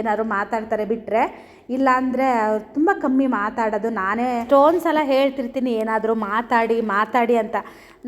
ಏನಾದ್ರು ಮಾತಾಡ್ತಾರೆ ಬಿಟ್ಟರೆ ಇಲ್ಲಾಂದರೆ ಅವ್ರು ತುಂಬ ಕಮ್ಮಿ ಮಾತಾಡೋದು. ನಾನೇ ಸ್ಟೋನ್ ಸಲ ಹೇಳ್ತಿರ್ತೀನಿ, ಏನಾದರೂ ಮಾತಾಡಿ ಮಾತಾಡಿ ಅಂತ.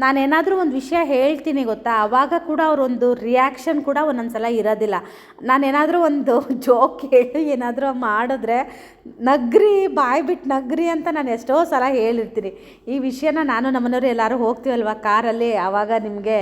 ನಾನೇನಾದರೂ ಒಂದು ವಿಷಯ ಹೇಳ್ತೀನಿ ಗೊತ್ತಾ? ಆವಾಗ ಕೂಡ ಅವರೊಂದು ರಿಯಾಕ್ಷನ್ ಕೂಡ ಒಂದೊಂದು ಸಲ ಇರೋದಿಲ್ಲ. ನಾನೇನಾದರೂ ಒಂದು ಜೋಕ್ ಹೇಳಿ ಏನಾದರೂ ಮಾಡಿದ್ರೆ ನಗ್ರಿ, ಬಾಯಿ ಬಿಟ್ಟು ನಗ್ರಿ ಅಂತ ನಾನು ಎಷ್ಟೋ ಸಲ ಹೇಳಿರ್ತೀನಿ. ಈ ವಿಷಯನ ನಾನು ನಮ್ಮನೆಯವರು ಎಲ್ಲರೂ ಹೋಗ್ತೀವಲ್ವ ಕಾರಲ್ಲಿ? ಆವಾಗ ನಿಮಗೆ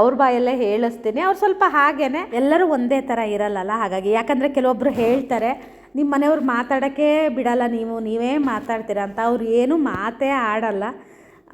ಅವ್ರ ಬಾಯಲ್ಲೇ ಹೇಳಿಸ್ತೀನಿ. ಅವ್ರು ಸ್ವಲ್ಪ ಹಾಗೇ ಎಲ್ಲರೂ ಒಂದೇ ಥರ ಇರಲ್ಲಲ್ಲ ಹಾಗಾಗಿ. ಯಾಕಂದರೆ ಕೆಲವೊಬ್ಬರು ಹೇಳ್ತಾರೆ ನಿಮ್ಮ ಮನೆಯವ್ರು ಮಾತಾಡೋಕ್ಕೆ ಬಿಡಲ್ಲ ನೀವು, ನೀವೇ ಮಾತಾಡ್ತೀರ ಅಂತ. ಅವ್ರು ಏನೂ ಮಾತೇ ಆಡಲ್ಲ.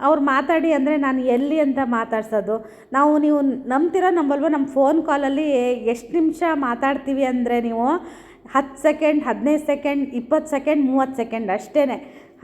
ಅವ್ರು ಮಾತಾಡಿ ಅಂದರೆ ನಾನು ಎಲ್ಲಿ ಅಂತ ಮಾತಾಡ್ಸೋದು? ನಾವು ನೀವು ನಂಬ್ತಿರೋ ನಂಬಲ್ವ? ನಮ್ಮ ಫೋನ್ ಕಾಲಲ್ಲಿ ಎಷ್ಟು ನಿಮಿಷ ಮಾತಾಡ್ತೀವಿ ಅಂದರೆ ನೀವು ಹತ್ತು ಸೆಕೆಂಡ್ ಹದಿನೈದು ಸೆಕೆಂಡ್ ಇಪ್ಪತ್ತು ಸೆಕೆಂಡ್ ಮೂವತ್ತು ಸೆಕೆಂಡ್ ಅಷ್ಟೇ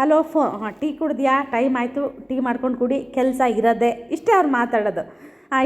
ಹಲೋ ಫೋ ಟೀ ಕುಡ್ದ್ಯಾ? ಟೈಮ್ ಆಯಿತು, ಟೀ ಮಾಡ್ಕೊಂಡು ಕುಡಿ. ಕೆಲಸ ಇರೋದೇ. ಇಷ್ಟೇ ಅವ್ರು ಮಾತಾಡೋದು.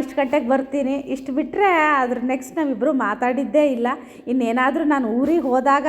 ಇಷ್ಟು ಗಂಟೆಗೆ ಬರ್ತೀನಿ. ಇಷ್ಟು ಬಿಟ್ಟರೆ ಅದ್ರ ನೆಕ್ಸ್ಟ್ ನಾವಿಬ್ಬರು ಮಾತಾಡಿದ್ದೇ ಇಲ್ಲ. ಇನ್ನೇನಾದರೂ ನಾನು ಊರಿಗೆ ಹೋದಾಗ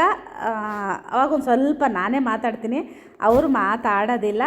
ಅವಾಗ ಒಂದು ಸ್ವಲ್ಪ ನಾನೇ ಮಾತಾಡ್ತೀನಿ. ಅವರು ಮಾತಾಡೋದಿಲ್ಲ.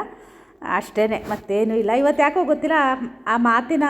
ಅಷ್ಟೇ ಮತ್ತೇನೂ ಇಲ್ಲ. ಇವತ್ತು ಯಾಕೋ ಗೊತ್ತಿಲ್ಲ, ಆ ಮಾತಿನ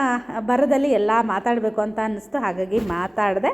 ಬರದಲ್ಲಿ ಎಲ್ಲ ಮಾತಾಡಬೇಕು ಅಂತ ಅನ್ನಿಸ್ತು ಹಾಗಾಗಿ ಮಾತಾಡಿದೆ.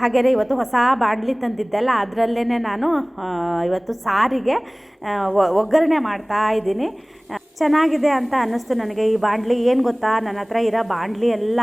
ಹಾಗೆಯೇ ಇವತ್ತು ಹೊಸ ಬಾಣಲಿ ತಂದಿದ್ದೆಲ್ಲ ಅದರಲ್ಲೇ ನಾನು ಇವತ್ತು ಸಾರಿಗೆ ಒಗ್ಗರಣೆ ಮಾಡ್ತಾ ಇದ್ದೀನಿ. ಚೆನ್ನಾಗಿದೆ ಅಂತ ಅನ್ನಿಸ್ತು ನನಗೆ ಈ ಬಾಣಲಿ ಏನು ಗೊತ್ತಾ? ನನ್ನ ಹತ್ರ ಇರೋ ಬಾಣಲಿ ಎಲ್ಲ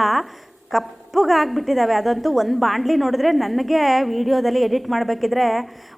ಕಪ್ಪಗಾಗ್ಬಿಟ್ಟಿದ್ದಾವೆ ಅದಂತೂ ಒಂದು ಬಾಂಡ್ಲಿ ನೋಡಿದ್ರೆ ನನಗೆ ವೀಡಿಯೋದಲ್ಲಿ ಎಡಿಟ್ ಮಾಡಬೇಕಿದ್ರೆ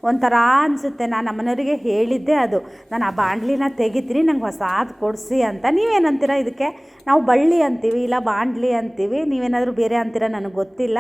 ಒಂಥರ ಅನಿಸುತ್ತೆ. ನಾನು ನಮ್ಮನೆಯವರಿಗೆ ಹೇಳಿದ್ದೆ ಅದು. ನಾನು ಆ ಬಾಣಲಿನ ತೆಗಿತೀನಿ, ನಂಗೆ ಹೊಸಾದು ಕೊಡಿಸಿ ಅಂತ. ನೀವೇನಂತೀರ ಇದಕ್ಕೆ? ನಾವು ಬಳ್ಳಿ ಅಂತೀವಿ, ಇಲ್ಲ ಬಾಂಡ್ಲಿ ಅಂತೀವಿ. ನೀವೇನಾದರೂ ಬೇರೆ ಅಂತೀರ ನನಗೆ ಗೊತ್ತಿಲ್ಲ.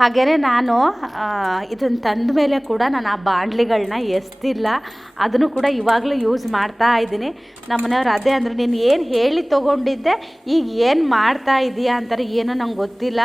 ಹಾಗೆಯೇ ನಾನು ಇದನ್ನು ತಂದ ಮೇಲೆ ಕೂಡ ನಾನು ಆ ಬಾಣಲಿಗಳನ್ನ ಎಸ್ತಿಲ್ಲ. ಅದನ್ನು ಕೂಡ ಇವಾಗಲೂ ಯೂಸ್ ಮಾಡ್ತಾ ಇದ್ದೀನಿ. ನಮ್ಮ ಮನೆಯವ್ರು ಅದೇ ಅಂದರು, ನೀನು ಏನು ಹೇಳಿ ತೊಗೊಂಡಿದ್ದೆ, ಈಗ ಏನು ಮಾಡ್ತಾ ಇದೀಯಾ? ಅಂತಾರೆ. ಏನೋ ನಂಗೆ ಗೊತ್ತಿಲ್ಲ.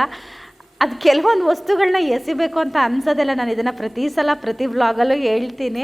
ಅದು ಕೆಲವೊಂದು ವಸ್ತುಗಳನ್ನ ಎಸಿಬೇಕು ಅಂತ ಅನ್ಸೋದಿಲ್ಲ. ನಾನು ಇದನ್ನು ಪ್ರತಿ ಸಲ ಪ್ರತಿ ವ್ಲಾಗಲ್ಲೂ ಹೇಳ್ತೀನಿ.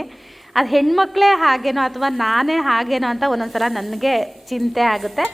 ಅದು ಹೆಣ್ಮಕ್ಳೇ ಹಾಗೇನೋ ಅಥವಾ ನಾನೇ ಹಾಗೇನೋ ಅಂತ ಒಂದೊಂದು ಸಲ ನನಗೆ ಚಿಂತೆ ಆಗುತ್ತೆ.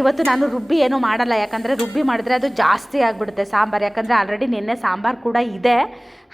ಇವತ್ತು ನಾನು ರುಬ್ಬಿ ಏನೂ ಮಾಡಲ್ಲ. ಯಾಕಂದರೆ ರುಬ್ಬಿ ಮಾಡಿದ್ರೆ ಅದು ಜಾಸ್ತಿ ಆಗಿಬಿಡುತ್ತೆ ಸಾಂಬಾರು. ಯಾಕಂದರೆ ಆಲ್ರೆಡಿ ನಿನ್ನೆ ಸಾಂಬಾರು ಕೂಡ ಇದೆ.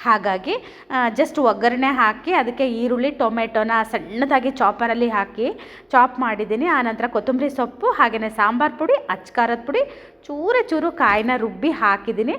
ಹಾಗಾಗಿ ಜಸ್ಟ್ ಒಗ್ಗರಣೆ ಹಾಕಿ, ಅದಕ್ಕೆ ಈರುಳ್ಳಿ, ಟೊಮೆಟೊನ ಸಣ್ಣದಾಗಿ ಚಾಪರಲ್ಲಿ ಹಾಕಿ ಚಾಪ್ ಮಾಡಿದ್ದೀನಿ. ಆನಂತರ ಕೊತ್ತಂಬರಿ ಸೊಪ್ಪು ಹಾಗೆಯೇ ಸಾಂಬಾರು ಪುಡಿ ಅಚ್ಕಾರದ ಪುಡಿ, ಚೂರು ಚೂರು ಕಾಯಿನ ರುಬ್ಬಿ ಹಾಕಿದ್ದೀನಿ.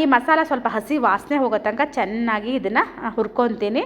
ಈ ಮಸಾಲ ಸ್ವಲ್ಪ ಹಸಿ ವಾಸನೆ ಹೋಗೋ ತನಕ ಚೆನ್ನಾಗಿ ಇದನ್ನು ಹುರ್ಕೊತೀನಿ.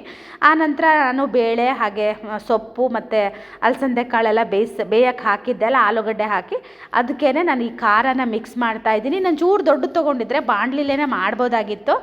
ಆನಂತರ ನಾನು ಬೇಳೆ, ಹಾಗೆ ಸೊಪ್ಪು, ಮತ್ತು ಅಲಸಂದೆ ಕಾಳೆಲ್ಲ ಬೇಯಿಸ್ ಬೇಯಕ್ಕೆ ಹಾಕಿದ್ದೆಲ್ಲ ಆಲೂಗಡ್ಡೆ ಹಾಕಿ ಅದಕ್ಕೇ ನಾನು ಈ ಖಾರನ ಮಿಕ್ಸ್ ಮಾಡ್ತಾ ಇದ್ದೀನಿ. ನಾನು ಚೂರು ದೊಡ್ಡ ತೊಗೊಂಡಿದ್ರೆ ಬಾಣಲಿಲೇನೆ ಮಾಡ್ಬೋದಾಗಿತ್ತು.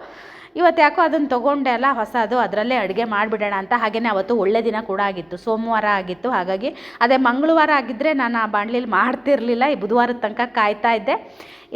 ಇವತ್ತು ಯಾಕೋ ಅದನ್ನು ತೊಗೊಂಡೆ ಅಲ್ಲ, ಹೊಸದು, ಅದರಲ್ಲೇ ಅಡುಗೆ ಮಾಡಿಬಿಡೋಣ ಅಂತ. ಹಾಗೇ ಅವತ್ತು ಒಳ್ಳೆ ದಿನ ಕೂಡ ಆಗಿತ್ತು. ಸೋಮವಾರ ಆಗಿತ್ತು, ಹಾಗಾಗಿ ಅದೇ ಮಂಗಳವಾರ ಆಗಿದ್ದರೆ ನಾನು ಆ ಬಾಣಲಿಲಿ ಮಾಡ್ತಿರಲಿಲ್ಲ. ಈ ಬುಧವಾರದ ತನಕ ಕಾಯ್ತಾ ಇದ್ದೆ.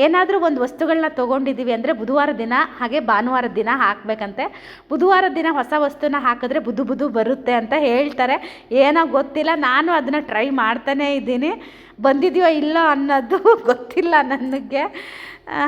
ಏನಾದರೂ ಒಂದು ವಸ್ತುಗಳನ್ನ ತೊಗೊಂಡಿದ್ದೀವಿ ಅಂದರೆ ಬುಧವಾರ ದಿನ, ಹಾಗೆ ಭಾನುವಾರ ದಿನ ಹಾಕಬೇಕಂತೆ. ಬುಧವಾರದ ದಿನ ಹೊಸ ವಸ್ತುನ ಹಾಕಿದ್ರೆ ಬುದು ಬುದು ಬರುತ್ತೆ ಅಂತ ಹೇಳ್ತಾರೆ. ಏನೋ ಗೊತ್ತಿಲ್ಲ, ನಾನು ಅದನ್ನು ಟ್ರೈ ಮಾಡ್ತಾನೇ ಇದ್ದೀನಿ. ಬಂದಿದೆಯೋ ಇಲ್ಲೋ ಅನ್ನೋದು ಗೊತ್ತಿಲ್ಲ ನನಗೆ.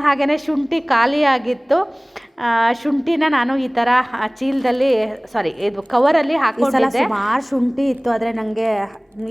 ಹಾಗೆಯೇ ಶುಂಠಿ ಖಾಲಿಯಾಗಿತ್ತು. ಶುಂಠಿನ ನಾನು ಈ ಥರ ಚೀಲದಲ್ಲಿ ಸಾರಿ ಇದು ಕವರಲ್ಲಿ ಹಾಕೊಂಡಿದ್ದೆ. ಸುಮಾರು ಶುಂಠಿ ಇತ್ತು ಆದರೆ ನನಗೆ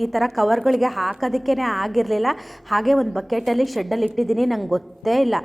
ಈ ಥರ ಕವರ್ಗಳಿಗೆ ಹಾಕೋದಕ್ಕೇ ಆಗಿರಲಿಲ್ಲ. ಹಾಗೆ ಒಂದು ಬಕೆಟಲ್ಲಿ ಶೆಡ್ಡಲ್ಲಿ ಇಟ್ಟಿದ್ದೀನಿ ನಂಗೆ ಗೊತ್ತೇ ಇಲ್ಲ.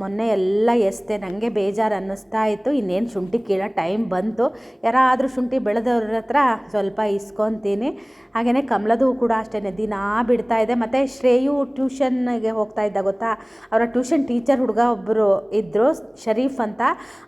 ಮೊನ್ನೆ ಎಲ್ಲ ಎಸ್ತೆ ನನಗೆ ಬೇಜಾರು ಅನ್ನಿಸ್ತಾ ಇತ್ತು. ಇನ್ನೇನು ಶುಂಠಿ ಕೀಳೋ ಟೈಮ್ ಬಂತು. ಯಾರಾದರೂ ಶುಂಠಿ ಬೆಳೆದವ್ರ ಹತ್ರ ಸ್ವಲ್ಪ ಇಸ್ಕೊತೀನಿ. ಹಾಗೆಯೇ ಕಮಲದು ಕೂಡ ಅಷ್ಟೇ ದಿನಾ ಬಿಡ್ತಾ ಇದೆ. ಮತ್ತು ಶ್ರೇಯು ಟ್ಯೂಷನ್ಗೆ ಹೋಗ್ತಾ ಇದ್ದ ಗೊತ್ತಾ? ಅವರ ಟ್ಯೂಷನ್ ಟೀಚರ್ ಹುಡುಗ ಒಬ್ಬರು ಇದ್ದರು ಶರೀಫ್ ಅಂತ.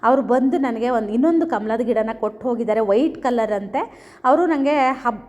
ಅವರು ಬಂದು ನನಗೆ ಒಂದು ಇನ್ನೊಂದು ಕಮಲದ ಗಿಡನ ಕೊಟ್ಟು ಹೋಗಿದ್ದಾರೆ, ವೈಟ್ ಕಲರ್ ಅಂತೆ. ಅವರು ನನಗೆ ಹಬ್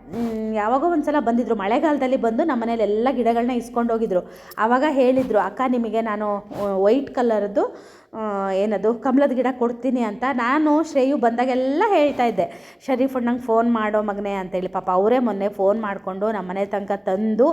ಯಾವಾಗೋ ಒಂದು ಸಲ ಬಂದಿದ್ದರು ಮಳೆಗಾಲದಲ್ಲಿ ಬಂದು ನಮ್ಮ ಮನೇಲಿ ಎಲ್ಲ ಗಿಡಗಳನ್ನ ಇಸ್ಕೊಂಡು ಹೋಗಿದ್ರು. ಆವಾಗ ಹೇಳಿದರು, ಅಕ್ಕ, ನಿಮಗೆ ನಾನು ವೈಟ್ ಕಲರ್ದು ಏನದು, ಕಮಲದ ಗಿಡ ಕೊಡ್ತೀನಿ ಅಂತ ನಾನು ಶ್ರೇಯು ಬಂದಾಗೆಲ್ಲ ಹೇಳ್ತಾ ಇದ್ದೆ. ಶರೀಫ್ ನಂಗೆ ಫೋನ್ ಮಾಡೋ ಮಗನೇ ಅಂತೇಳಿ ಪಾಪ ಅವರೇ ಮೊನ್ನೆ ಫೋನ್ ಮಾಡಿಕೊಂಡು ನಮ್ಮ ಮನೆ ತನಕ ತಂದು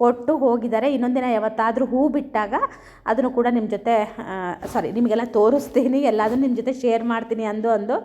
ಕೊಟ್ಟು ಹೋಗಿದ್ದಾರೆ. ಇನ್ನೊಂದಿನ ಯಾವತ್ತಾದರೂ ಹೂ ಬಿಟ್ಟಾಗ ಅದನ್ನು ಕೂಡ ನಿಮ್ಮ ಜೊತೆ ಸಾರಿ ನಿಮಗೆಲ್ಲ ತೋರಿಸ್ತೀನಿ. ಎಲ್ಲದನ್ನು ನಿಮ್ಮ ಜೊತೆ ಶೇರ್ ಮಾಡ್ತೀನಿ ಅಂದು ಅಂದು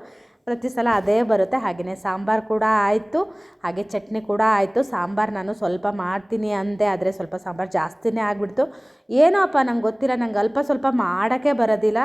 ಪ್ರತಿ ಸಲ ಅದೇ ಬರುತ್ತೆ. ಹಾಗೆಯೇ ಸಾಂಬಾರು ಕೂಡ ಆಯಿತು. ಹಾಗೆ ಚಟ್ನಿ ಕೂಡ ಆಯಿತು. ಸಾಂಬಾರು ನಾನು ಸ್ವಲ್ಪ ಮಾಡ್ತೀನಿ ಅಂದೆ ಆದರೆ ಸ್ವಲ್ಪ ಸಾಂಬಾರು ಜಾಸ್ತಿನೇ ಆಗಿಬಿಡ್ತು. ಏನೋ ಅಪ್ಪ ನಂಗೆ ಗೊತ್ತಿಲ್ಲ, ನಂಗೆ ಅಲ್ಪ ಸ್ವಲ್ಪ ಮಾಡೋಕ್ಕೆ ಬರೋದಿಲ್ಲ.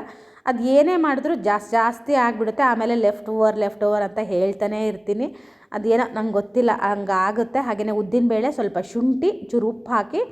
ಅದು ಏನೇ ಮಾಡಿದ್ರೂ ಜಾಸ್ತಿ ಜಾಸ್ತಿ ಆಗಿಬಿಡುತ್ತೆ. ಆಮೇಲೆ ಲೆಫ್ಟ್ ಓವರ್ ಲೆಫ್ಟ್ ಓವರ್ ಅಂತ ಹೇಳ್ತಾನೆ ಇರ್ತೀನಿ. ಅದೇನೋ ನಂಗೆ ಗೊತ್ತಿಲ್ಲ ಹಂಗಾಗುತ್ತೆ ಹಾಗೆಯೇ ಉದ್ದಿನಬೇಳೆ ಸ್ವಲ್ಪ ಶುಂಠಿ, ಚೂರು ಉಪ್ಪು ಹಾಕಿ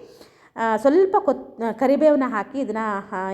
ಸ್ವಲ್ಪ ಕೊತ್, ಕರಿಬೇವನ್ನ ಹಾಕಿ ಇದನ್ನು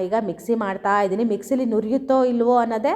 ಈಗ ಮಿಕ್ಸಿ ಮಾಡ್ತಾ ಇದ್ದೀನಿ. ಮಿಕ್ಸಿಲಿ ನುರಿಯುತ್ತೋ ಇಲ್ವೋ ಅನ್ನೋದೇ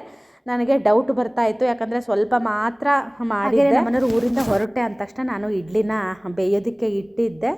ನನಗೆ ಡೌಟ್ ಬರ್ತಾ ಇತ್ತು. ಯಾಕಂದರೆ ಸ್ವಲ್ಪ ಮಾತ್ರ ಮಾಡಿದ್ದೆ. ನಮ್ಮನೆಯವ್ರು ಊರಿಂದ ಹೊರಟೆ ಅಂದ ತಕ್ಷಣ ನಾನು ಇಡ್ಲಿನ ಬೇಯೋದಕ್ಕೆ ಇಟ್ಟಿದ್ದೆ.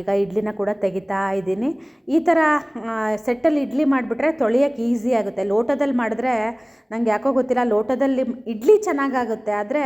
ಈಗ ಇಡ್ಲಿನ ಕೂಡ ತೆಗಿತಾ ಇದ್ದೀನಿ. ಈ ಥರ ಸೆಟ್ಟಲ್ಲಿ ಇಡ್ಲಿ ಮಾಡಿಬಿಟ್ರೆ ತೊಳೆಯೋಕ್ಕೆ ಈಸಿ ಆಗುತ್ತೆ. ಲೋಟದಲ್ಲಿ ಮಾಡಿದ್ರೆ ನನಗೆ ಯಾಕೋ ಗೊತ್ತಿಲ್ಲ. ಲೋಟದಲ್ಲಿ ಇಡ್ಲಿ ಚೆನ್ನಾಗಾಗುತ್ತೆ. ಆದರೆ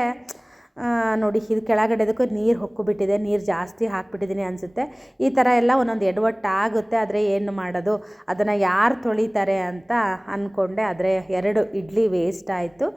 ನೋಡಿ, ಇದು ಕೆಳಗಡೆದಕ್ಕೂ ನೀರು ಹೊಕ್ಕೊಬಿಟ್ಟಿದೆ, ನೀರು ಜಾಸ್ತಿ ಹಾಕಿಬಿಟ್ಟಿದ್ದೀನಿ ಅನಿಸುತ್ತೆ. ಈ ಥರ ಎಲ್ಲ ಒಂದೊಂದು ಎಡವಟ್ಟು ಆಗುತ್ತೆ, ಆದರೆ ಏನು ಮಾಡೋದು? ಅದನ್ನು ಯಾರು ತೊಳಿತಾರೆ ಅಂತ ಅಂದ್ಕೊಂಡೆ ಆದರೆ ಎರಡು ಇಡ್ಲಿ ವೇಸ್ಟ್ ಆಯಿತು.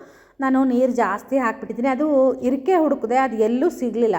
ನಾನು ನೀರು ಜಾಸ್ತಿ ಹಾಕಿಬಿಟ್ಟಿದ್ದೀನಿ, ಅದು ಇರಿಕೆ ಹುಡುಕಿದೆ, ಅದು ಎಲ್ಲೂ ಸಿಗಲಿಲ್ಲ.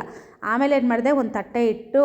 ಆಮೇಲೆ ಏನು ಮಾಡಿದೆ? ಒಂದು ತಟ್ಟೆ ಇಟ್ಟು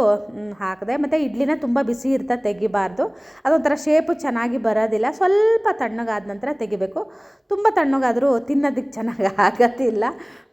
ಹಾಕಿದೆ. ಮತ್ತು ಇಡ್ಲಿನ ತುಂಬ ಬಿಸಿ ಇರ್ತಾ ತೆಗಿಬಾರ್ದು. ಅದೊಂಥರ ಶೇಪು ಚೆನ್ನಾಗಿ ಬರೋದಿಲ್ಲ. ಸ್ವಲ್ಪ ತಣ್ಣಗಾದ ನಂತರ ತೆಗಿಬೇಕು. ತುಂಬ ತಣ್ಣಗಾದರೂ ತಿನ್ನೋದಕ್ಕೆ ಚೆನ್ನಾಗಿ ಆಗೋದಿಲ್ಲ.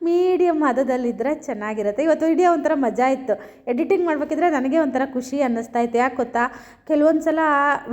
ಮೀಡಿಯಮ್ ಹದದಲ್ಲಿದ್ದರೆ ಚೆನ್ನಾಗಿರುತ್ತೆ. ಇವತ್ತು ವಿಡಿಯೋ ಒಂಥರ ಮಜಾ ಇತ್ತು. ಎಡಿಟಿಂಗ್ ಮಾಡಬೇಕಿದ್ರೆ ನನಗೆ ಒಂಥರ ಖುಷಿ ಅನ್ನಿಸ್ತಾ ಇತ್ತು ಯಾಕೆ ಗೊತ್ತಾ? ಕೆಲವೊಂದು ಸಲ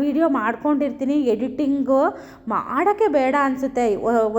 ವೀಡಿಯೋ ಮಾಡ್ಕೊಂಡಿರ್ತೀನಿ. ಎಡಿಟಿಂಗು ಮಾಡೋಕ್ಕೆ ಬೇಡ ಅನಿಸುತ್ತೆ.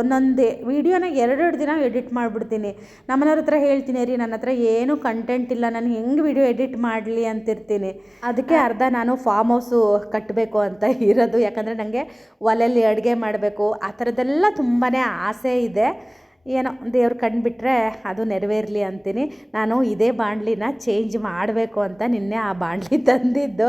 ಒಂದೊಂದೇ ವೀಡಿಯೋನ ಎರಡೆರಡು ದಿನ ಎಡಿಟ್ ಮಾಡಿಬಿಡ್ತೀನಿ. ನಮ್ಮನವ್ರ ಹತ್ರ ಹೇಳ್ತೀನಿ ರೀ, ನನ್ನ ಹತ್ರ ಏನು ಕಂಟೆಂಟ್ ಇಲ್ಲ ನಾನು ಹೆಂಗೆ ವಿಡಿಯೋ ಎಡಿಟ್ ಮಾಡಲಿ ಅಂತಿರ್ತೀನಿ. ಅದಕ್ಕೆ ಅರ್ಧ ನಾನು ಫಾರ್ಮ್ ಹೌಸು ಕಟ್ಟಬೇಕು ಅಂತ ಇರೋದು. ಯಾಕಂದರೆ ನನಗೆ ಒಲೆಯಲ್ಲಿ ಅಡುಗೆ ಮಾಡಬೇಕು. ಆ ಥರದ್ದೆಲ್ಲ ತುಂಬಾ ಆಸೆ ಇದೆ. ಏನೋ ದೇವ್ರು ಕಂಡುಬಿಟ್ರೆ ಅದು ನೆರವೇರಲಿ ಅಂತೀನಿ. ನಾನು ಇದೇ ಬಾಣಲಿನ ಚೇಂಜ್ ಮಾಡಬೇಕು ಅಂತ ನಿನ್ನೆ ಆ ಬಾಣಲಿ ತಂದಿದ್ದು.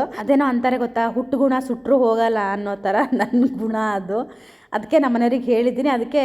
ಅದೇನೋ ಅಂತಾರೆ ಗೊತ್ತಾ? ಹುಟ್ಟು ಗುಣ ಸುಟ್ಟರು ಹೋಗಲ್ಲ ಅನ್ನೋ ಥರ ನನ್ನ ಗುಣ ಅದು. ಅದಕ್ಕೆ ನಮ್ಮ ಮನೆಯವ್ರಿಗೆ ಹೇಳಿದ್ದೀನಿ, ಅದಕ್ಕೆ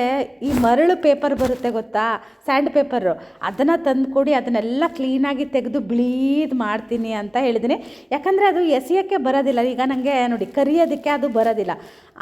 ಈ ಮರಳು ಪೇಪರ್ ಬರುತ್ತೆ ಗೊತ್ತಾ, ಸ್ಯಾಂಡ್ ಪೇಪರು. ಅದನ್ನು ತಂದು ಕೊಡಿ ಅದನ್ನೆಲ್ಲ ಕ್ಲೀನಾಗಿ ತೆಗೆದು ಬಿಳೀದು ಮಾಡ್ತೀನಿ ಅಂತ ಹೇಳಿದ್ದೀನಿ. ಯಾಕಂದರೆ ಅದು ಎಸೆಯೋಕ್ಕೆ ಬರೋದಿಲ್ಲ, ಈಗ ನನಗೆ ನೋಡಿ ಕರಿಯೋದಕ್ಕೆ ಅದು ಬರೋದಿಲ್ಲ.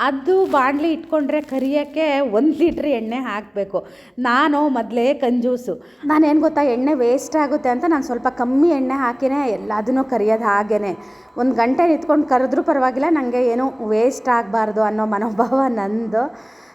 ಅದು ಬಾಣಲಿ ಇಟ್ಕೊಂಡ್ರೆ ಕರಿಯೋಕ್ಕೆ ಒಂದು ಲೀಟ್ರ್ ಎಣ್ಣೆ ಹಾಕಬೇಕು. ನಾನು ಮೊದಲೇ ಕಂಜೂಸು. ನಾನೇನು ಗೊತ್ತಾ, ಎಣ್ಣೆ ವೇಸ್ಟ್ ಆಗುತ್ತೆ ಅಂತ ನಾನು ಸ್ವಲ್ಪ ಕಮ್ಮಿ ಎಣ್ಣೆ ಹಾಕಿನೇ ಎಲ್ಲದನ್ನೂ ಕರಿಯೋದು ಹಾಗೇ ಒಂದು ಗಂಟೆ ನಿಂತ್ಕೊಂಡು ಕರೆದ್ರೂ ಪರವಾಗಿಲ್ಲ ನನಗೆ ಏನು ವೇಸ್ಟ್ ಆಗಬಾರ್ದು ಅನ್ನೋ ಮನೋಭಾವ ನಂದು.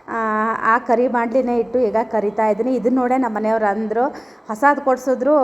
ಆ, ಕರಿ ಮಾಡ್ಲಿನೇ ಇಟ್ಟು ಈಗ ಕರಿತಾ ಇದ್ದೀನಿ. ಇದನ್ನ ನೋಡೇ ನಮ್ಮ ಮನೆಯವ್ರು ಅಂದರು ಹೊಸದು ಕೊಡಿಸಿದ್ರು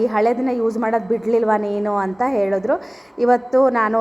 ಈ ಹಳೆದನ್ನ ಯೂಸ್ ಮಾಡೋದು ಬಿಡಲಿಲ್ವಾ ನೀನು? ಅಂತ ಹೇಳಿದ್ರು. ಇವತ್ತು ನಾನು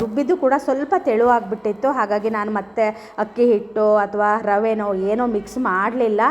ರುಬ್ಬಿದ್ದು ಕೂಡ ಸ್ವಲ್ಪ ತೆಳುವಾಗಿಬಿಟ್ಟಿತ್ತು. ಹಾಗಾಗಿ ನಾನು ಮತ್ತೆ ಅಕ್ಕಿ ಹಿಟ್ಟು ಅಥವಾ ರವೆನೋ ಏನೋ ಮಿಕ್ಸ್ ಮಾಡಲಿಲ್ಲ.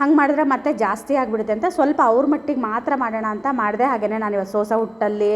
ಹಂಗೆ ಮಾಡಿದ್ರೆ ಮತ್ತೆ ಜಾಸ್ತಿ ಆಗಿಬಿಡುತ್ತೆ ಅಂತ ಸ್ವಲ್ಪ ಅವ್ರ ಮಟ್ಟಿಗೆ ಮಾತ್ರ ಮಾಡೋಣ ಅಂತ ಮಾಡಿದೆ. ಹಾಗೆಯೇ ನಾನು ಇವತ್ತು ಸೋಸ ಹುಟ್ಟಲ್ಲಿ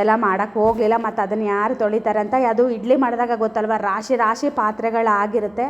ಎಲ್ಲ ಮಾಡೋಕ್ಕೆ ಹೋಗಲಿಲ್ಲ ಮತ್ತು ಅದನ್ನು ಯಾರು ತೊಳಿತಾರೆ ಅಂತ. ಅದು ಇಡ್ಲಿ ಮಾಡಿದಾಗ ಗೊತ್ತಲ್ವ, ರಾಶಿ ರಾಶಿ ಪಾತ್ರೆಗಳಾಗಿರುತ್ತೆ.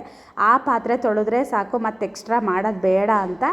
ಆ ಪಾತ್ರೆ ತೊಳೆದ್ರೆ ಸಾಕು, ಮತ್ತು ಎಕ್ಸ್ಟ್ರಾ ಮಾಡೋದು ಬೇಡ ಅಂತ.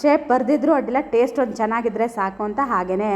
ಶೇಪ್ ಬರೆದಿದ್ರು ಅಡ್ಡಿಲ್ಲ ಟೇಸ್ಟ್ ಒಂದು ಚೆನ್ನಾಗಿದ್ದರೆ ಸಾಕು ಅಂತ ಹಾಗೆಯೇ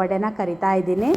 ವಡೆನ ಕರಿತಾ ಇದ್ದೀನಿ.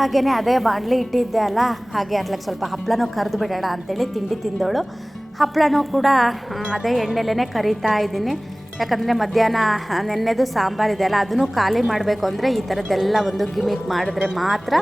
ಹಾಗೆಯೇ ಅದೇ ಬಾಣಲಿ ಇಟ್ಟಿದ್ದೆ ಅಲ್ಲ, ಹಾಗೆ ಅದ್ಲಾಗ ಸ್ವಲ್ಪ ಹಪ್ಪಳನೂ ಕರೆದು ಬಿಡೋಣ ಅಂತೇಳಿ ತಿಂಡಿ ತಿಂದವಳು. ಹಪ್ಪಳನೂ ಕೂಡ ಅದೇ ಎಣ್ಣೆಲೇ ಕರಿತಾ ಇದ್ದೀನಿ. ಯಾಕಂದರೆ ಮಧ್ಯಾಹ್ನ ನೆನ್ನೆದು ಸಾಂಬಾರು ಇದೆ ಅಲ್ಲ, ಅದನ್ನು ಖಾಲಿ ಮಾಡಬೇಕು ಅಂದರೆ ಈ ಥರದ್ದೆಲ್ಲ ಒಂದು ಗಿಮಿಕ್ ಮಾಡಿದ್ರೆ ಮಾತ್ರ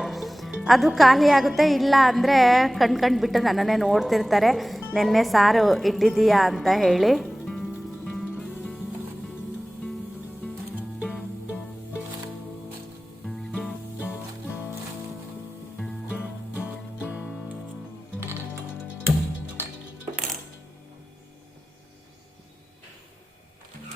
ಅದು ಖಾಲಿ ಆಗುತ್ತೆ. ಇಲ್ಲ ಅಂದರೆ ಕಣ್ ಕಣ್ ಬಿಟ್ಟು ನನ್ನನ್ನೇ ನೋಡ್ತಿರ್ತಾರೆ. ನೆನ್ನೆ ಸಾರು ಇಟ್ಟಿದ್ದೀಯಾ ಅಂತ ಹೇಳಿ.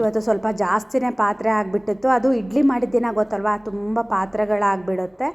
ಇವತ್ತು ಸ್ವಲ್ಪ ಜಾಸ್ತಿನೇ ಪಾತ್ರೆ ಆಗಿಬಿಟ್ಟಿತ್ತು. ಅದು ಇಡ್ಲಿ ಮಾಡಿದ್ದಿನ ಗೊತ್ತಲ್ವಾ? ತುಂಬ ಪಾತ್ರೆಗಳಾಗ್ಬಿಡುತ್ತೆ.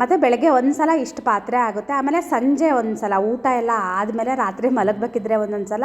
ಮತ್ತು ಬೆಳಗ್ಗೆ ಒಂದು ಸಲ ಇಷ್ಟು ಪಾತ್ರೆ ಆಗುತ್ತೆ. ಆಮೇಲೆ ಸಂಜೆ ಒಂದು ಸಲ ಊಟ ಎಲ್ಲ ಆದಮೇಲೆ ರಾತ್ರಿ ಮಲಗಬೇಕಿದ್ರೆ ಒಂದೊಂದು ಸಲ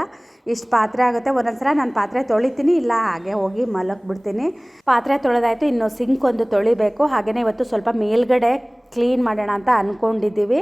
ಇಷ್ಟು ಪಾತ್ರೆ ಆಗುತ್ತೆ. ಒಂದೊಂದು ಸಲ ನಾನು ಪಾತ್ರೆ ತೊಳಿತೀನಿ, ಇಲ್ಲ ಹಾಗೆ ಹೋಗಿ ಮಲಗಿಬಿಡ್ತೀನಿ. ಪಾತ್ರೆ ತೊಳೆದಾಯಿತು, ಇನ್ನು ಸಿಂಕ್ ಒಂದು ತೊಳಿಬೇಕು. ಹಾಗೆಯೇ ಇವತ್ತು ಸ್ವಲ್ಪ ಮೇಲ್ಗಡೆ ಕ್ಲೀನ್ ಮಾಡೋಣ ಅಂತ ಅಂದ್ಕೊಂಡಿದ್ದೀವಿ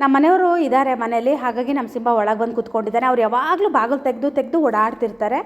ನಮ್ಮ ಮನೆಯವರು ಇದ್ದಾರೆ ಮನೇಲಿ, ಹಾಗಾಗಿ ನಮ್ಮ ಸಿಂಹ ಒಳಗೆ ಬಂದು ಕೂತ್ಕೊಂಡಿದ್ದಾನೆ. ಅವ್ರು ಯಾವಾಗಲೂ ಬಾಗಿಲು ತೆಗೆದು ತೆಗೆದು ಓಡಾಡ್ತಿರ್ತಾರೆ.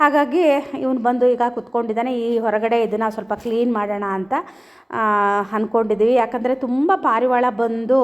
ಹಾಗಾಗಿ ಇವನು ಬಂದು ಈಗ ಕುತ್ಕೊಂಡಿದ್ದಾನೆ, ಈ ಹೊರಗಡೆ ಇದನ್ನು ಸ್ವಲ್ಪ ಕ್ಲೀನ್ ಮಾಡೋಣ ಅಂತ ಅಂದ್ಕೊಂಡಿದ್ದೀವಿ ಯಾಕಂದರೆ ತುಂಬ ಪಾರಿವಾಳ ಬಂದು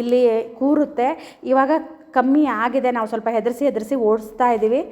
ಇಲ್ಲಿ ಕೂರುತ್ತೆ. ಇವಾಗ ಕಮ್ಮಿ ಆಗಿದೆ. ನಾವು ಸ್ವಲ್ಪ ಹೆದರಿಸಿ ಹೆದರಿಸಿ ಓಡಿಸ್ತಾ ಇದ್ದೀವಿ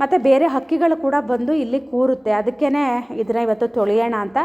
ಮತ್ತು ಬೇರೆ ಹಕ್ಕಿಗಳು ಕೂಡ ಬಂದು ಇಲ್ಲಿ ಕೂರುತ್ತೆ. ಅದಕ್ಕೇ ಇದನ್ನ ಇವತ್ತು ತೊಳೆಯೋಣ ಅಂತ.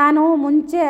ನಾನು ಮುಂಚೆ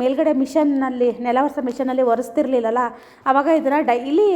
ಮೇಲ್ಗಡೆ ಮಿಷನ್ನಲ್ಲಿ, ನೆಲ ವರ್ಷ ಮಿಷನಲ್ಲಿ ಒರೆಸ್ತಿರ್ಲಿಲ್ಲಲ್ಲ ಆವಾಗ ಇದನ್ನು ಡೈಲಿ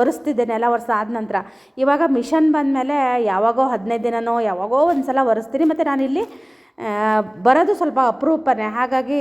ಒರೆಸ್ತಿದ್ದೆ ನೆಲ ವರ್ಷ ಆದ ನಂತರ. ಇವಾಗ ಮಿಷನ್ ಬಂದಮೇಲೆ ಯಾವಾಗೋ ಹದಿನೈದು ದಿನನೋ, ಯಾವಾಗೋ ಒಂದು ಸಲ ಒರೆಸ್ತೀನಿ. ಮತ್ತು ನಾನಿಲ್ಲಿ ಬರೋದು ಸ್ವಲ್ಪ ಅಪರೂಪನೇ. ಹಾಗಾಗಿ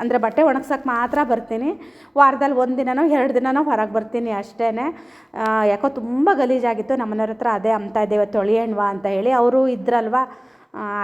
ಅಂದರೆ ಬಟ್ಟೆ ಒಣಗ್ಸೋಕೆ ಮಾತ್ರ ಬರ್ತೀನಿ. ವಾರದಲ್ಲಿ ಒಂದು ದಿನನೋ ಎರಡು ದಿನನೋ ಹೊರಗೆ ಬರ್ತೀನಿ ಅಷ್ಟೇ ಯಾಕೋ ತುಂಬ ಗಲೀಜಾಗಿತ್ತು. ನಮ್ಮನೆಯವ್ರ ಹತ್ರ ಅದೇ ಅಂತ ಇದ್ದೇವೆ ತೊಳೆಯೋಣ್ವಾ ಅಂತ ಹೇಳಿ. ಅವರು ಇದ್ರಲ್ವಾ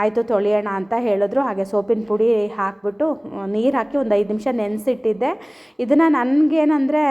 ಆಯಿತು ತೊಳೆಯೋಣ ಅಂತ ಹೇಳಿದ್ರು. ಹಾಗೆ ಸೋಪಿನ ಪುಡಿ ಹಾಕ್ಬಿಟ್ಟು ನೀರು ಹಾಕಿ ಒಂದು ಐದು ನಿಮಿಷ ನೆನೆಸಿಟ್ಟಿದ್ದೆ. ಇದನ್ನು ನನಗೇನಂದರೆ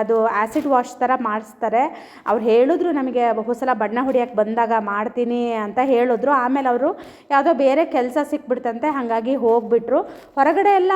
ಅದು ಆ್ಯಸಿಡ್ ವಾಶ್ ಥರ ಮಾಡಿಸ್ತಾರೆ. ಅವ್ರು ಹೇಳಿದ್ರು ನಮಗೆ, ಬಹು ಸಲ ಬಣ್ಣ ಹೊಡಿಯೋಕ್ಕೆ ಬಂದಾಗ ಮಾಡ್ತೀನಿ ಅಂತ ಹೇಳಿದ್ರು. ಆಮೇಲೆ ಅವರು ಯಾವುದೋ ಬೇರೆ ಕೆಲಸ ಸಿಕ್ಬಿಡ್ತಂತೆ, ಹಾಗಾಗಿ ಹೋಗಿಬಿಟ್ರು. ಹೊರಗಡೆ ಎಲ್ಲ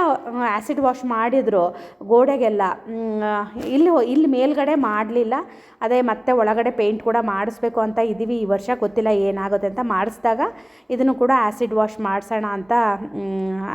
ಆ್ಯಸಿಡ್ ವಾಶ್ ಮಾಡಿದರು, ಗೋಡೆಗೆಲ್ಲ. ಇಲ್ಲಿ ಇಲ್ಲಿ ಮೇಲ್ಗಡೆ ಮಾಡಲಿಲ್ಲ. ಅದೇ ಮತ್ತೆ ಒಳಗಡೆ ಪೇಂಟ್ ಕೂಡ ಮಾಡಿಸ್ಬೇಕು ಅಂತ ಇದ್ದೀವಿ ಈ ವರ್ಷ ಗೊತ್ತಿಲ್ಲ ಏನಾಗುತ್ತೆ ಅಂತ ಮಾಡಿಸಿದಾಗ ಇದನ್ನು ಕೂಡ ಆ್ಯಸಿಡ್ ವಾಶ್ ಮಾಡಿಸೋಣ ಅಂತ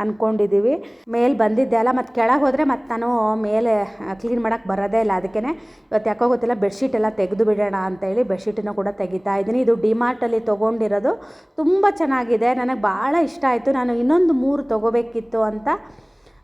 ಅಂದ್ಕೊಂಡಿದ್ದೀವಿ ಮೇಲೆ ಬಂದಿದ್ದೆ ಅಲ್ಲ, ಮತ್ತು ಕೆಳಗೆ ಹೋದರೆ ಮತ್ತು ನಾನು ಮೇಲೆ ಕ್ಲೀನ್ ಮಾಡೋಕ್ಕೆ ಬರೋದೇ ಇಲ್ಲ ಅದಕ್ಕೆ ಇವತ್ತು ಯಾಕೋ ಗೊತ್ತಿಲ್ಲ ಬೆಡ್ಶೀಟ್ ಎಲ್ಲ ತೆಗೆದು ಬಿಡೋಣ ಅಂತೇಳಿ ಬೆಡ್ಶೀಟನ್ನು ಕೂಡ ತೆಗಿತಾ ಇದ್ದೀನಿ. ಇದು ಡಿಮಾರ್ಟಲ್ಲಿ ತೊಗೊಂಡಿರೋದು. ತುಂಬ ಚೆನ್ನಾಗಿದೆ. ನನಗೆ ಭಾಳ ಇಷ್ಟ ಆಯಿತು. ನಾನು ಇನ್ನೊಂದು ಮೂರು ತೊಗೋಬೇಕಿತ್ತು ಅಂತ.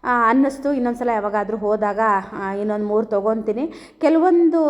ಅನ್ನಿಸ್ತು. ಇನ್ನೊಂದು ಸಲ ಯಾವಾಗಾದರೂ ಹೋದಾಗ ಇನ್ನೊಂದು ಮೂರು ತೊಗೊತೀನಿ. ಕೆಲವೊಂದು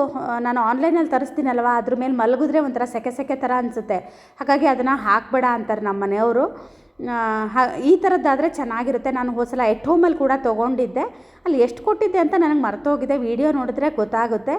ನಾನು ಆನ್ಲೈನಲ್ಲಿ ತರಿಸ್ತೀನಲ್ವ? ಅದ್ರ ಮೇಲೆ ಮಲಗಿದ್ರೆ ಒಂಥರ ಸೆಕೆ ಸೆಕೆ ಥರ ಅನಿಸುತ್ತೆ. ಹಾಗಾಗಿ ಅದನ್ನು ಹಾಕಬೇಡ ಅಂತಾರೆ ನಮ್ಮ ಮನೆಯವರು. ಈ ಥರದ್ದಾದರೆ ಚೆನ್ನಾಗಿರುತ್ತೆ. ನಾನು ಹೋದ ಸಲ ಎಟ್ ಹೋಮಲ್ಲಿ ಕೂಡ ತೊಗೊಂಡಿದ್ದೆ. ಅಲ್ಲಿ ಎಷ್ಟು ಕೊಟ್ಟಿದ್ದೆ ಅಂತ ನನಗೆ ಮರ್ತೋಗಿದೆ. ವಿಡಿಯೋ ನೋಡಿದ್ರೆ ಗೊತ್ತಾಗುತ್ತೆ.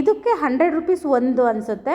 ಇದಕ್ಕೆ ಹಂಡ್ರೆಡ್ ರುಪೀಸ್ ಒಂದು ಅನಿಸುತ್ತೆ.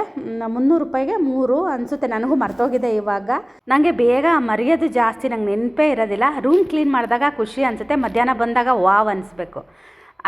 ಮುನ್ನೂರು ರೂಪಾಯಿಗೆ ಮೂರು ಅನಿಸುತ್ತೆ. ನನಗೂ ಮರ್ತೋಗಿದೆ ಇವಾಗ. ನನಗೆ ಬೇಗ ಮರೆಯೋದು ಜಾಸ್ತಿ, ನಂಗೆ ನೆನಪೇ ಇರೋದಿಲ್ಲ. ರೂಮ್ ಕ್ಲೀನ್ ಮಾಡಿದಾಗ ಖುಷಿ ಅನಿಸುತ್ತೆ. ಮಧ್ಯಾಹ್ನ ಬಂದಾಗ ವಾವ್ ಅನಿಸ್ಬೇಕು.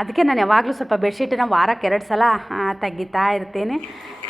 ಅದಕ್ಕೆ ನಾನು ಯಾವಾಗಲೂ ಸ್ವಲ್ಪ ಬೆಡ್ಶೀಟನ್ನ ವಾರಕ್ಕೆ ಎರಡು ಸಲ ತೆಗಿತಾ ಇರ್ತೀನಿ.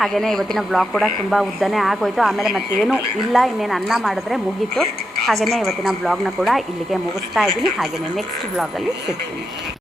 ಹಾಗೆಯೇ ಇವತ್ತಿನ ಬ್ಲಾಗ್ ಕೂಡ ತುಂಬ ಉದ್ದನೇ ಆಗೋಯಿತು. ಆಮೇಲೆ ಮತ್ತೇನು ಇಲ್ಲ, ಇನ್ನೇನು ಅನ್ನ ಮಾಡಿದ್ರೆ ಮುಗೀತು. ಹಾಗೆಯೇ ಇವತ್ತಿನ ಬ್ಲಾಗ್ನ ಕೂಡ ಇಲ್ಲಿಗೆ ಮುಗಿಸ್ತಾ ಇದ್ದೀನಿ. ಹಾಗೆಯೇ ನೆಕ್ಸ್ಟ್ ಬ್ಲಾಗಲ್ಲಿ ಸಿಗ್ತೀನಿ.